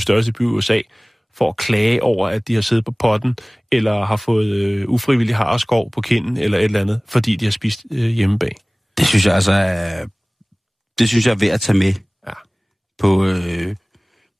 største byer i USA, for at klage over, at de har siddet på potten, eller har fået øh, ufrivillig harskov på kinden, eller et eller andet, fordi de har spist øh, hjemmebag. Det synes jeg altså er, det synes jeg er værd at tage med Ja. på, øh,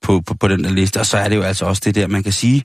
på, på, på den der liste. Og så er det jo altså også det der, man kan sige,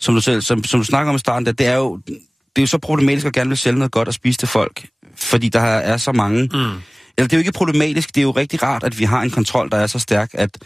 som du selv, som, som du snakker om i starten, der, det er jo det er jo så problematisk at gerne vil sælge noget godt at spise til folk, fordi der er så mange Mm. Eller det er jo ikke problematisk, det er jo rigtig rart, at vi har en kontrol, der er så stærk, at,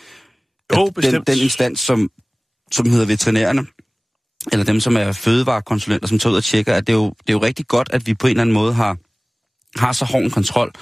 Jo, at den, den instans, som, som hedder veterinærerne, eller dem, som er fødevarekonsulenter, som tager ud og tjekker, at det er, jo, det er jo rigtig godt, at vi på en eller anden måde har, har så hård en kontrol.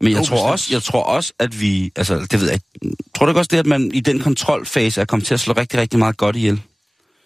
Men jeg, tror bestemt. også, jeg tror også, at vi, altså det ved jeg ikke, tror du ikke også det, at man i den kontrolfase er kommet til at slå rigtig, rigtig meget godt ihjel?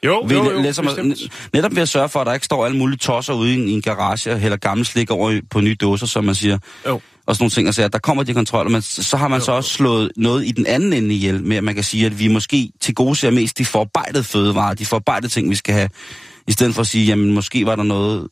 Jo, Ved, jo, jo, ligesom, bestemt. netop ved at sørge for, at der ikke står alle mulige tosser ude i en, i en garage og hælder gammel slik over på nye dåser, som man siger. Jo. Og sådan nogle ting. Altså, at der kommer de kontroller, men så har man Jo, så også slået noget i den anden ende ihjel, med at man kan sige, at vi måske til gode ser mest de forarbejdede fødevarer, de forarbejdede ting, vi skal have, i stedet for at sige, jamen måske var der noget,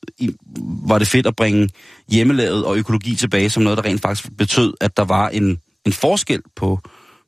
var det fedt at bringe hjemmelavet og økologi tilbage, som noget, der rent faktisk betød, at der var en, en forskel på,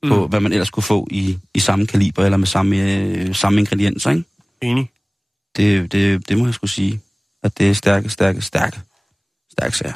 mm. på hvad man ellers kunne få i, i samme kaliber, eller med samme, øh, samme ingredienser, ikke? Enig. Det, det, det må jeg skulle sige, at det er stærke, stærke, stærke, stærke sager.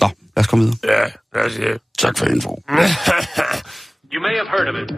Nå, lad os komme videre. Ja, lad os sige. Tak for info. You may have heard of it.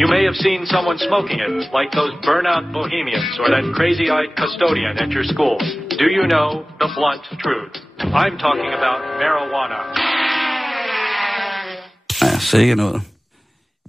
You may have seen someone smoking it, like those burnout bohemians or that crazy eyed custodian at your school. Do you know the blunt truth? I'm talking about marijuana. Ja, sikkert noget.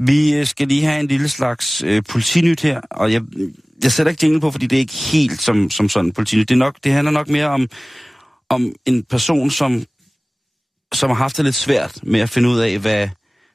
Vi øh, skal lige have en lille slags øh, politinyt her, og jeg, jeg sætter ikke jingle på, fordi det er ikke helt som, som sådan politinyt. Det, er nok, det handler nok mere om, om en person, som, som har haft det lidt svært med at finde ud af, hvad,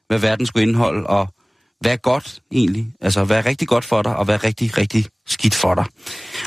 hvad verden skulle indeholde, og hvad er godt egentlig. Altså, hvad er rigtig godt for dig, og hvad er rigtig, rigtig skidt for dig.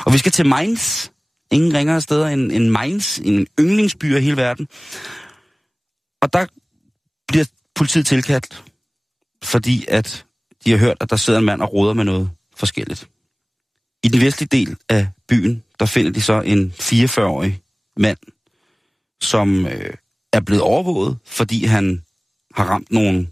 Og vi skal til Mainz. Ingen ringere steder end, end Mainz, en yndlingsby af hele verden. Og der bliver politiet tilkaldt, fordi at de har hørt, at der sidder en mand og roder med noget forskelligt. I den vestlige del af byen, der finder de så en 44-årig mand, som øh, er blevet overvåget, fordi han har ramt nogle,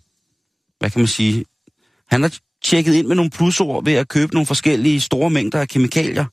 hvad kan man sige, han har tjekket ind med nogle plusord ved at købe nogle forskellige store mængder af kemikalier.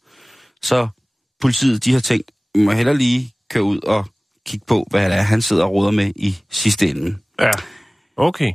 Så politiet, de har tænkt, vi må heller lige køre ud og kigge på, hvad det er, han sidder og roder med i sidste ende. Ja. Okay.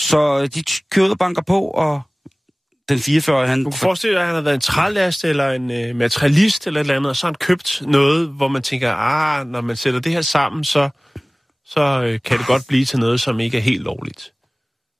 Så de t- kører banker på, og den 44 han... Du kan forestille dig, at han har været en trælast eller en øh, materialist eller et eller andet, og så har han købt noget, hvor man tænker, ah, når man sætter det her sammen, så, så øh, kan det godt blive til noget, som ikke er helt lovligt.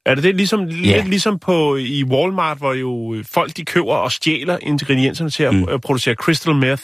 Er det det ligesom, yeah. lidt ligesom på i Walmart, hvor jo øh, folk de køber og stjæler ingredienserne til at mm. producere crystal meth,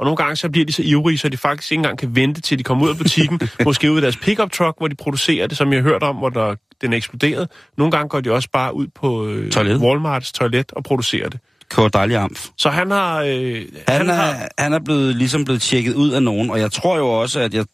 og nogle gange så bliver de så ivrige, så de faktisk ikke engang kan vente til de kommer ud af butikken, måske ud af deres pickup truck, hvor de producerer det, som jeg har hørt om, hvor der, den er eksploderet. Nogle gange går de også bare ud på øh, Toilet. Walmarts toilet og producerer det. kører dejlig amf. Så han har... Øh, Han, har er, han er blevet, ligesom blevet tjekket ud af nogen, og jeg tror jo også, at, jeg,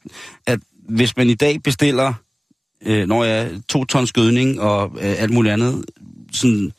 at hvis man i dag bestiller, øh, når jeg to tons gødning og øh, alt muligt andet, sådan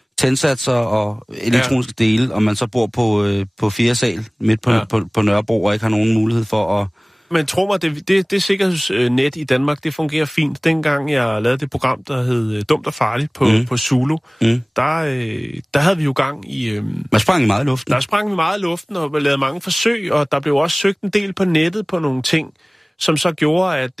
tændsatser og elektroniske ja. dele, og man så bor på, øh, på fjerde sal midt på, Ja. på, på Nørrebro og ikke har nogen mulighed for at... Men tro mig, det, det, det sikkerhedsnet i Danmark, det fungerer fint. Dengang jeg lavede det program, der hed øh, Dumt og Farligt på, mm. På Zulu, Mm. der, øh, der havde vi jo gang i... Øh, Man sprang i meget i luften. der sprang vi meget i luften og lavede mange forsøg, og der blev også søgt en del på nettet på nogle ting, som så gjorde, at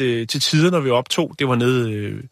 øh, til tider, når vi optog, det var nede, øh,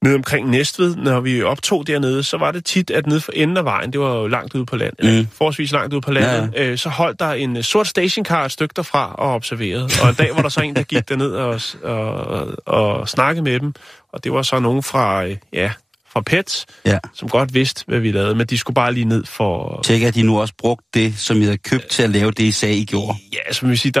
nede omkring Næstved, når vi optog dernede, så var det tit, at nede for enden af vejen, det var jo langt ude på landet, mm. Forholdsvis langt ude på landet, ja. øh, så holdt der en øh, sort stationcar et stykke derfra og observerede. Og en dag var der så en, der gik derned og, og, og, og snakkede med dem, og det var så nogen fra, øh, ja, fra PET, Ja. som godt vidste, hvad vi lavede, men de skulle bare lige ned for... Tjek, at de nu også brugte det, som I havde købt til at lave det, I sagde, I gjorde. Ja, som vi siger, der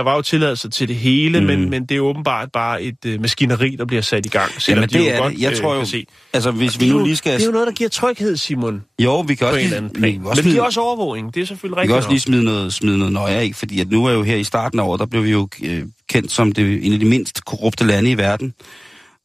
var jo tilladelse til det hele, mm. Men, men det er åbenbart bare et øh, maskineri, der bliver sat i gang. selvom Jamen, de det jo er godt, det. Jeg øh, tror jo, kan se. altså hvis Det vi er nu lige skal... Det er jo noget, der giver tryghed, Simon, Jo, vi kan også lige, vi kan Men også det smide, giver også overvågning, det er selvfølgelig vi rigtigt kan også lige smide noget, smide noget nøje af, fordi at nu er jo her i starten af året, der blev vi jo øh, kendt som det, en af de mindst korrupte lande i verden.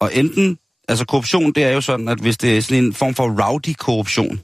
Og enten, altså korruption, det er jo sådan, at hvis det er sådan en form for rowdy korruption,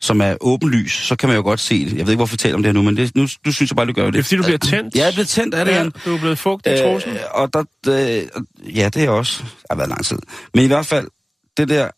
som er åbenlys, så kan man jo godt se det. Jeg ved ikke, hvorfor jeg taler om det her nu, men det, nu, nu synes jeg bare, du gør det. Det er fordi, du bliver tændt. Ja, jeg er blevet tændt af det, ja, Jan. du er blevet fugt i. Øh, og der, øh, ja, det er også. Det har været lang tid. Men i hvert fald, det der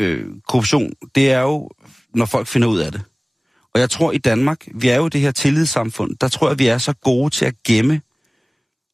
øh, korruption, det er jo, når folk finder ud af det. Og jeg tror i Danmark, vi er jo det her tillidssamfund, der tror jeg, vi er så gode til at gemme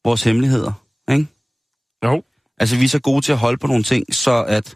vores hemmeligheder. Ikke? Jo. Altså, vi er så gode til at holde på nogle ting, så at,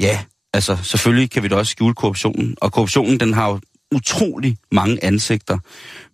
ja, altså, selvfølgelig kan vi da også skjule korruptionen. Og korruptionen, den har jo utrolig mange ansigter.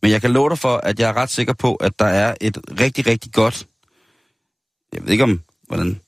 Men jeg kan love dig for, at jeg er ret sikker på, at der er et rigtig, rigtig godt, jeg ved ikke om, hvordan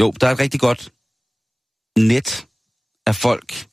Jo, der er et rigtig godt net af folk,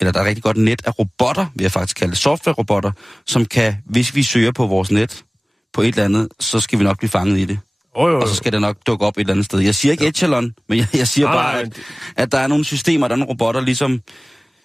eller der er et rigtig godt net af robotter, vil jeg faktisk kalde det, software-robotter, som kan, hvis vi søger på vores net på et eller andet, så skal vi nok blive fanget i det. Jo, jo, jo. Og så skal det nok dukke op et eller andet sted. Jeg siger ikke Echelon, men jeg, jeg siger Nej, bare, at, at der er nogle systemer, der er nogle robotter, ligesom...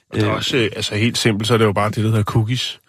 Og det er også, øh, altså helt simpelt, så er det jo bare det, der hedder cookies.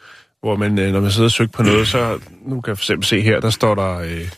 Hvor man, øh, når man sidder og søger på noget, så nu kan jeg for eksempel se her, der står der, øh,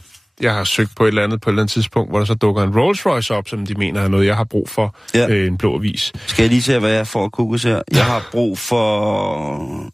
jeg har søgt på et eller andet på et eller andet tidspunkt, hvor der så dukker en Rolls Royce op, som de mener er noget, jeg har brug for, Ja. øh, en blå avis. Skal jeg lige se, hvad jeg får at kugges her? Jeg har brug for...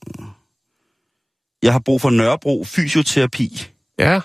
Jeg har brug for Nørrebro fysioterapi. Ja,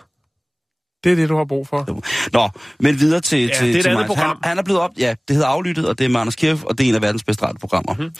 det er det, du har brug for. Nå, men videre til, Ja, til, det er til program. Han, han er blevet op... Ja, det hedder Aflyttet, og det er med Anders Kirf, og det er en af verdens bedste radioprogrammer. Mm.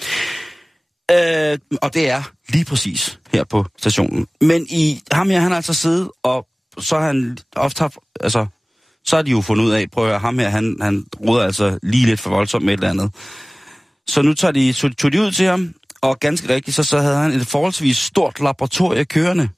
Øh, og det er lige præcis her på stationen. Men i ham her, han har altså siddet, og så har han ofte haft... Altså, så har de jo fundet ud af, prøv at høre, ham her, han, han ruder altså lige lidt for voldsomt med et eller andet. Så nu tager de, tog, tog de ud til ham, og ganske rigtigt, så, så havde han et forholdsvis stort laboratorie kørende.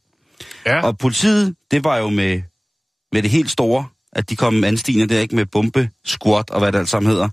Ja. Og politiet, det var jo med, med det helt store, at de kom anstigende der, ikke med bombe, squat og hvad det alt sammen hedder.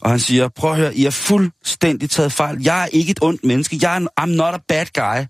Og han siger, prøv at høre, I er fuldstændig taget fejl. Jeg er ikke et ondt menneske. Jeg er en, I'm not a bad guy.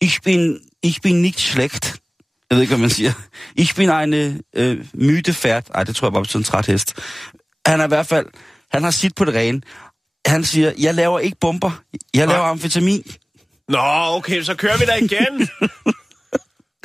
Ich bin, ich bin nicht schlecht. Jeg ved ikke, hvad man siger. Ich bin eine øh, mytefærd. Ej, det tror jeg bare betyder en træt hest. Han er i hvert fald, han har sit på det rene. Han siger, jeg laver ikke bomber. Jeg laver amfetamin. Nå, okay, så kører vi da igen.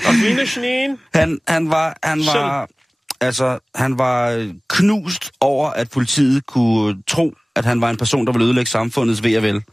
og mine sneen. Han, han var, han var, altså, han var knust over, at politiet kunne tro, at han var en person, der ville ødelægge samfundets ved og vel.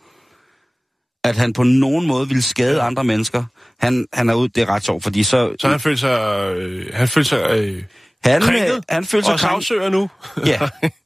At han på nogen måde ville skade andre mennesker. Han, han er ude, det er ret sjovt, fordi så... Så han følte sig, øh, han følte sig øh, han, krænket øh, han følte sig og krænket. sagsøger nu. Ja,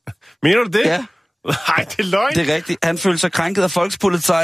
Mener du det? ja, Nej, det er løgn. det er rigtigt. Han følte sig krænket af folkspolitik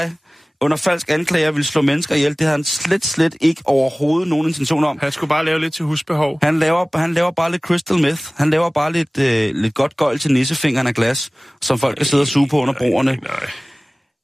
under falsk anklager ville slå mennesker ihjel. Det havde han slet, slet ikke overhovedet nogen intention om. Han skulle bare lave lidt til husbehov. Han laver, han laver bare lidt crystal meth. Han laver bare lidt, øh, lidt godt gøjl til nissefingeren af glas, som folk kan sidde og suge på under broerne. Nej.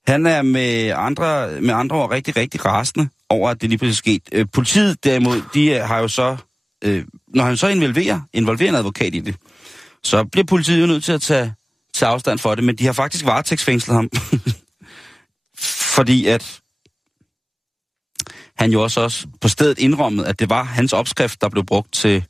Han er med andre, med andre ord rigtig, rigtig rasende over, at det lige pludselig er sket. Øh, politiet derimod, de øh, har jo så, øh, når han så involverer, involverer en advokat i det, så bliver politiet jo nødt til at tage, tage afstand for det, men de har faktisk varetægtsfængslet ham. Fordi at han jo også, også på stedet indrømmede, at det var hans opskrift, der blev brugt til...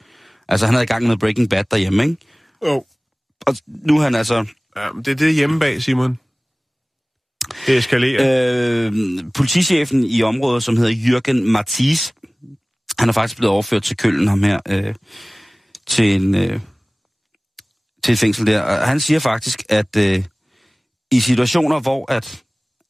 Altså, han havde i gang med Breaking Bad derhjemme, ikke? Oh. Og nu er han altså... Ja, men det er det hjemme bag, Simon. Det eskalerer. Øh, politichefen i området, som hedder Jürgen Mathis, han er faktisk blevet overført til Køln, ham her, øh, til, en, øh, til et fængsel der. Og han siger faktisk, at øh, i situationer, hvor at,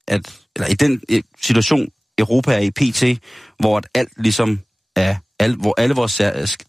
at eller i den øh, situation, Europa er i PT, hvor at alt ligesom er, al, hvor alle vores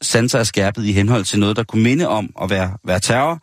sanser er skærpet i henhold til noget, der kunne minde om at være, være terror,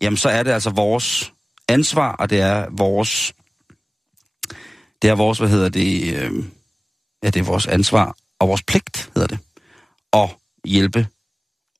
jamen så er det altså vores ansvar, og det er vores det er vores, hvad hedder det, øh, ja, det er vores ansvar og vores pligt, hedder det, at hjælpe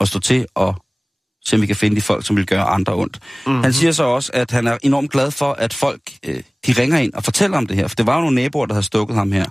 og stå til og se, om vi kan finde de folk, som vil gøre andre ondt. Mm-hmm. Han siger så også, at han er enormt glad for, at folk, øh, de ringer ind og fortæller om det her, for det var jo nogle naboer, der havde stukket ham her.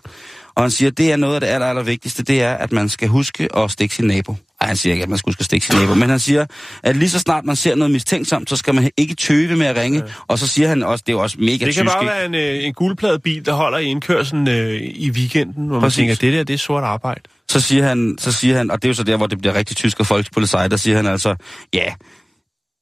Og han siger, at det er noget af det aller, aller vigtigste, det er, at man skal huske at stikke sin nabo. Ej, han siger ikke, at man skal huske at stikke sin nabo, men han siger, at lige så snart man ser noget mistænksomt, så skal man ikke tøve med at ringe. Ja. Og så siger han også, det er også mega Det kan tysk, bare være en, øh, en guldpladebil, der holder i indkørselen øh, i weekenden, hvor man Præcis. tænker, det der, det er sort arbejde. Så siger han, så siger han, og det er jo så der, hvor det bliver rigtig tysk og folkspolitik, der siger han altså, ja,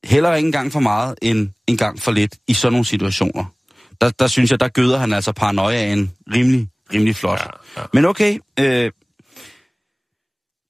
heller ikke en gang for meget, end en gang for lidt i sådan nogle situationer. Der, der synes jeg, der gøder han altså paranoiaen rimelig, rimelig flot. Ja, ja. Men okay, øh,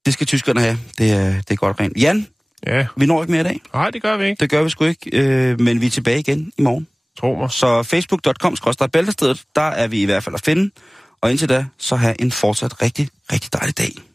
det skal tyskerne have. Det er, det er godt rent. Jan, Ja, vi når ikke mere i dag. nej, det gør vi ikke. Det gør vi sgu ikke, øh, men vi er tilbage igen i morgen. Tro mig. Så facebook.com bæltestedet, der er vi i hvert fald at finde. Og indtil da, så have en fortsat rigtig, rigtig dejlig dag.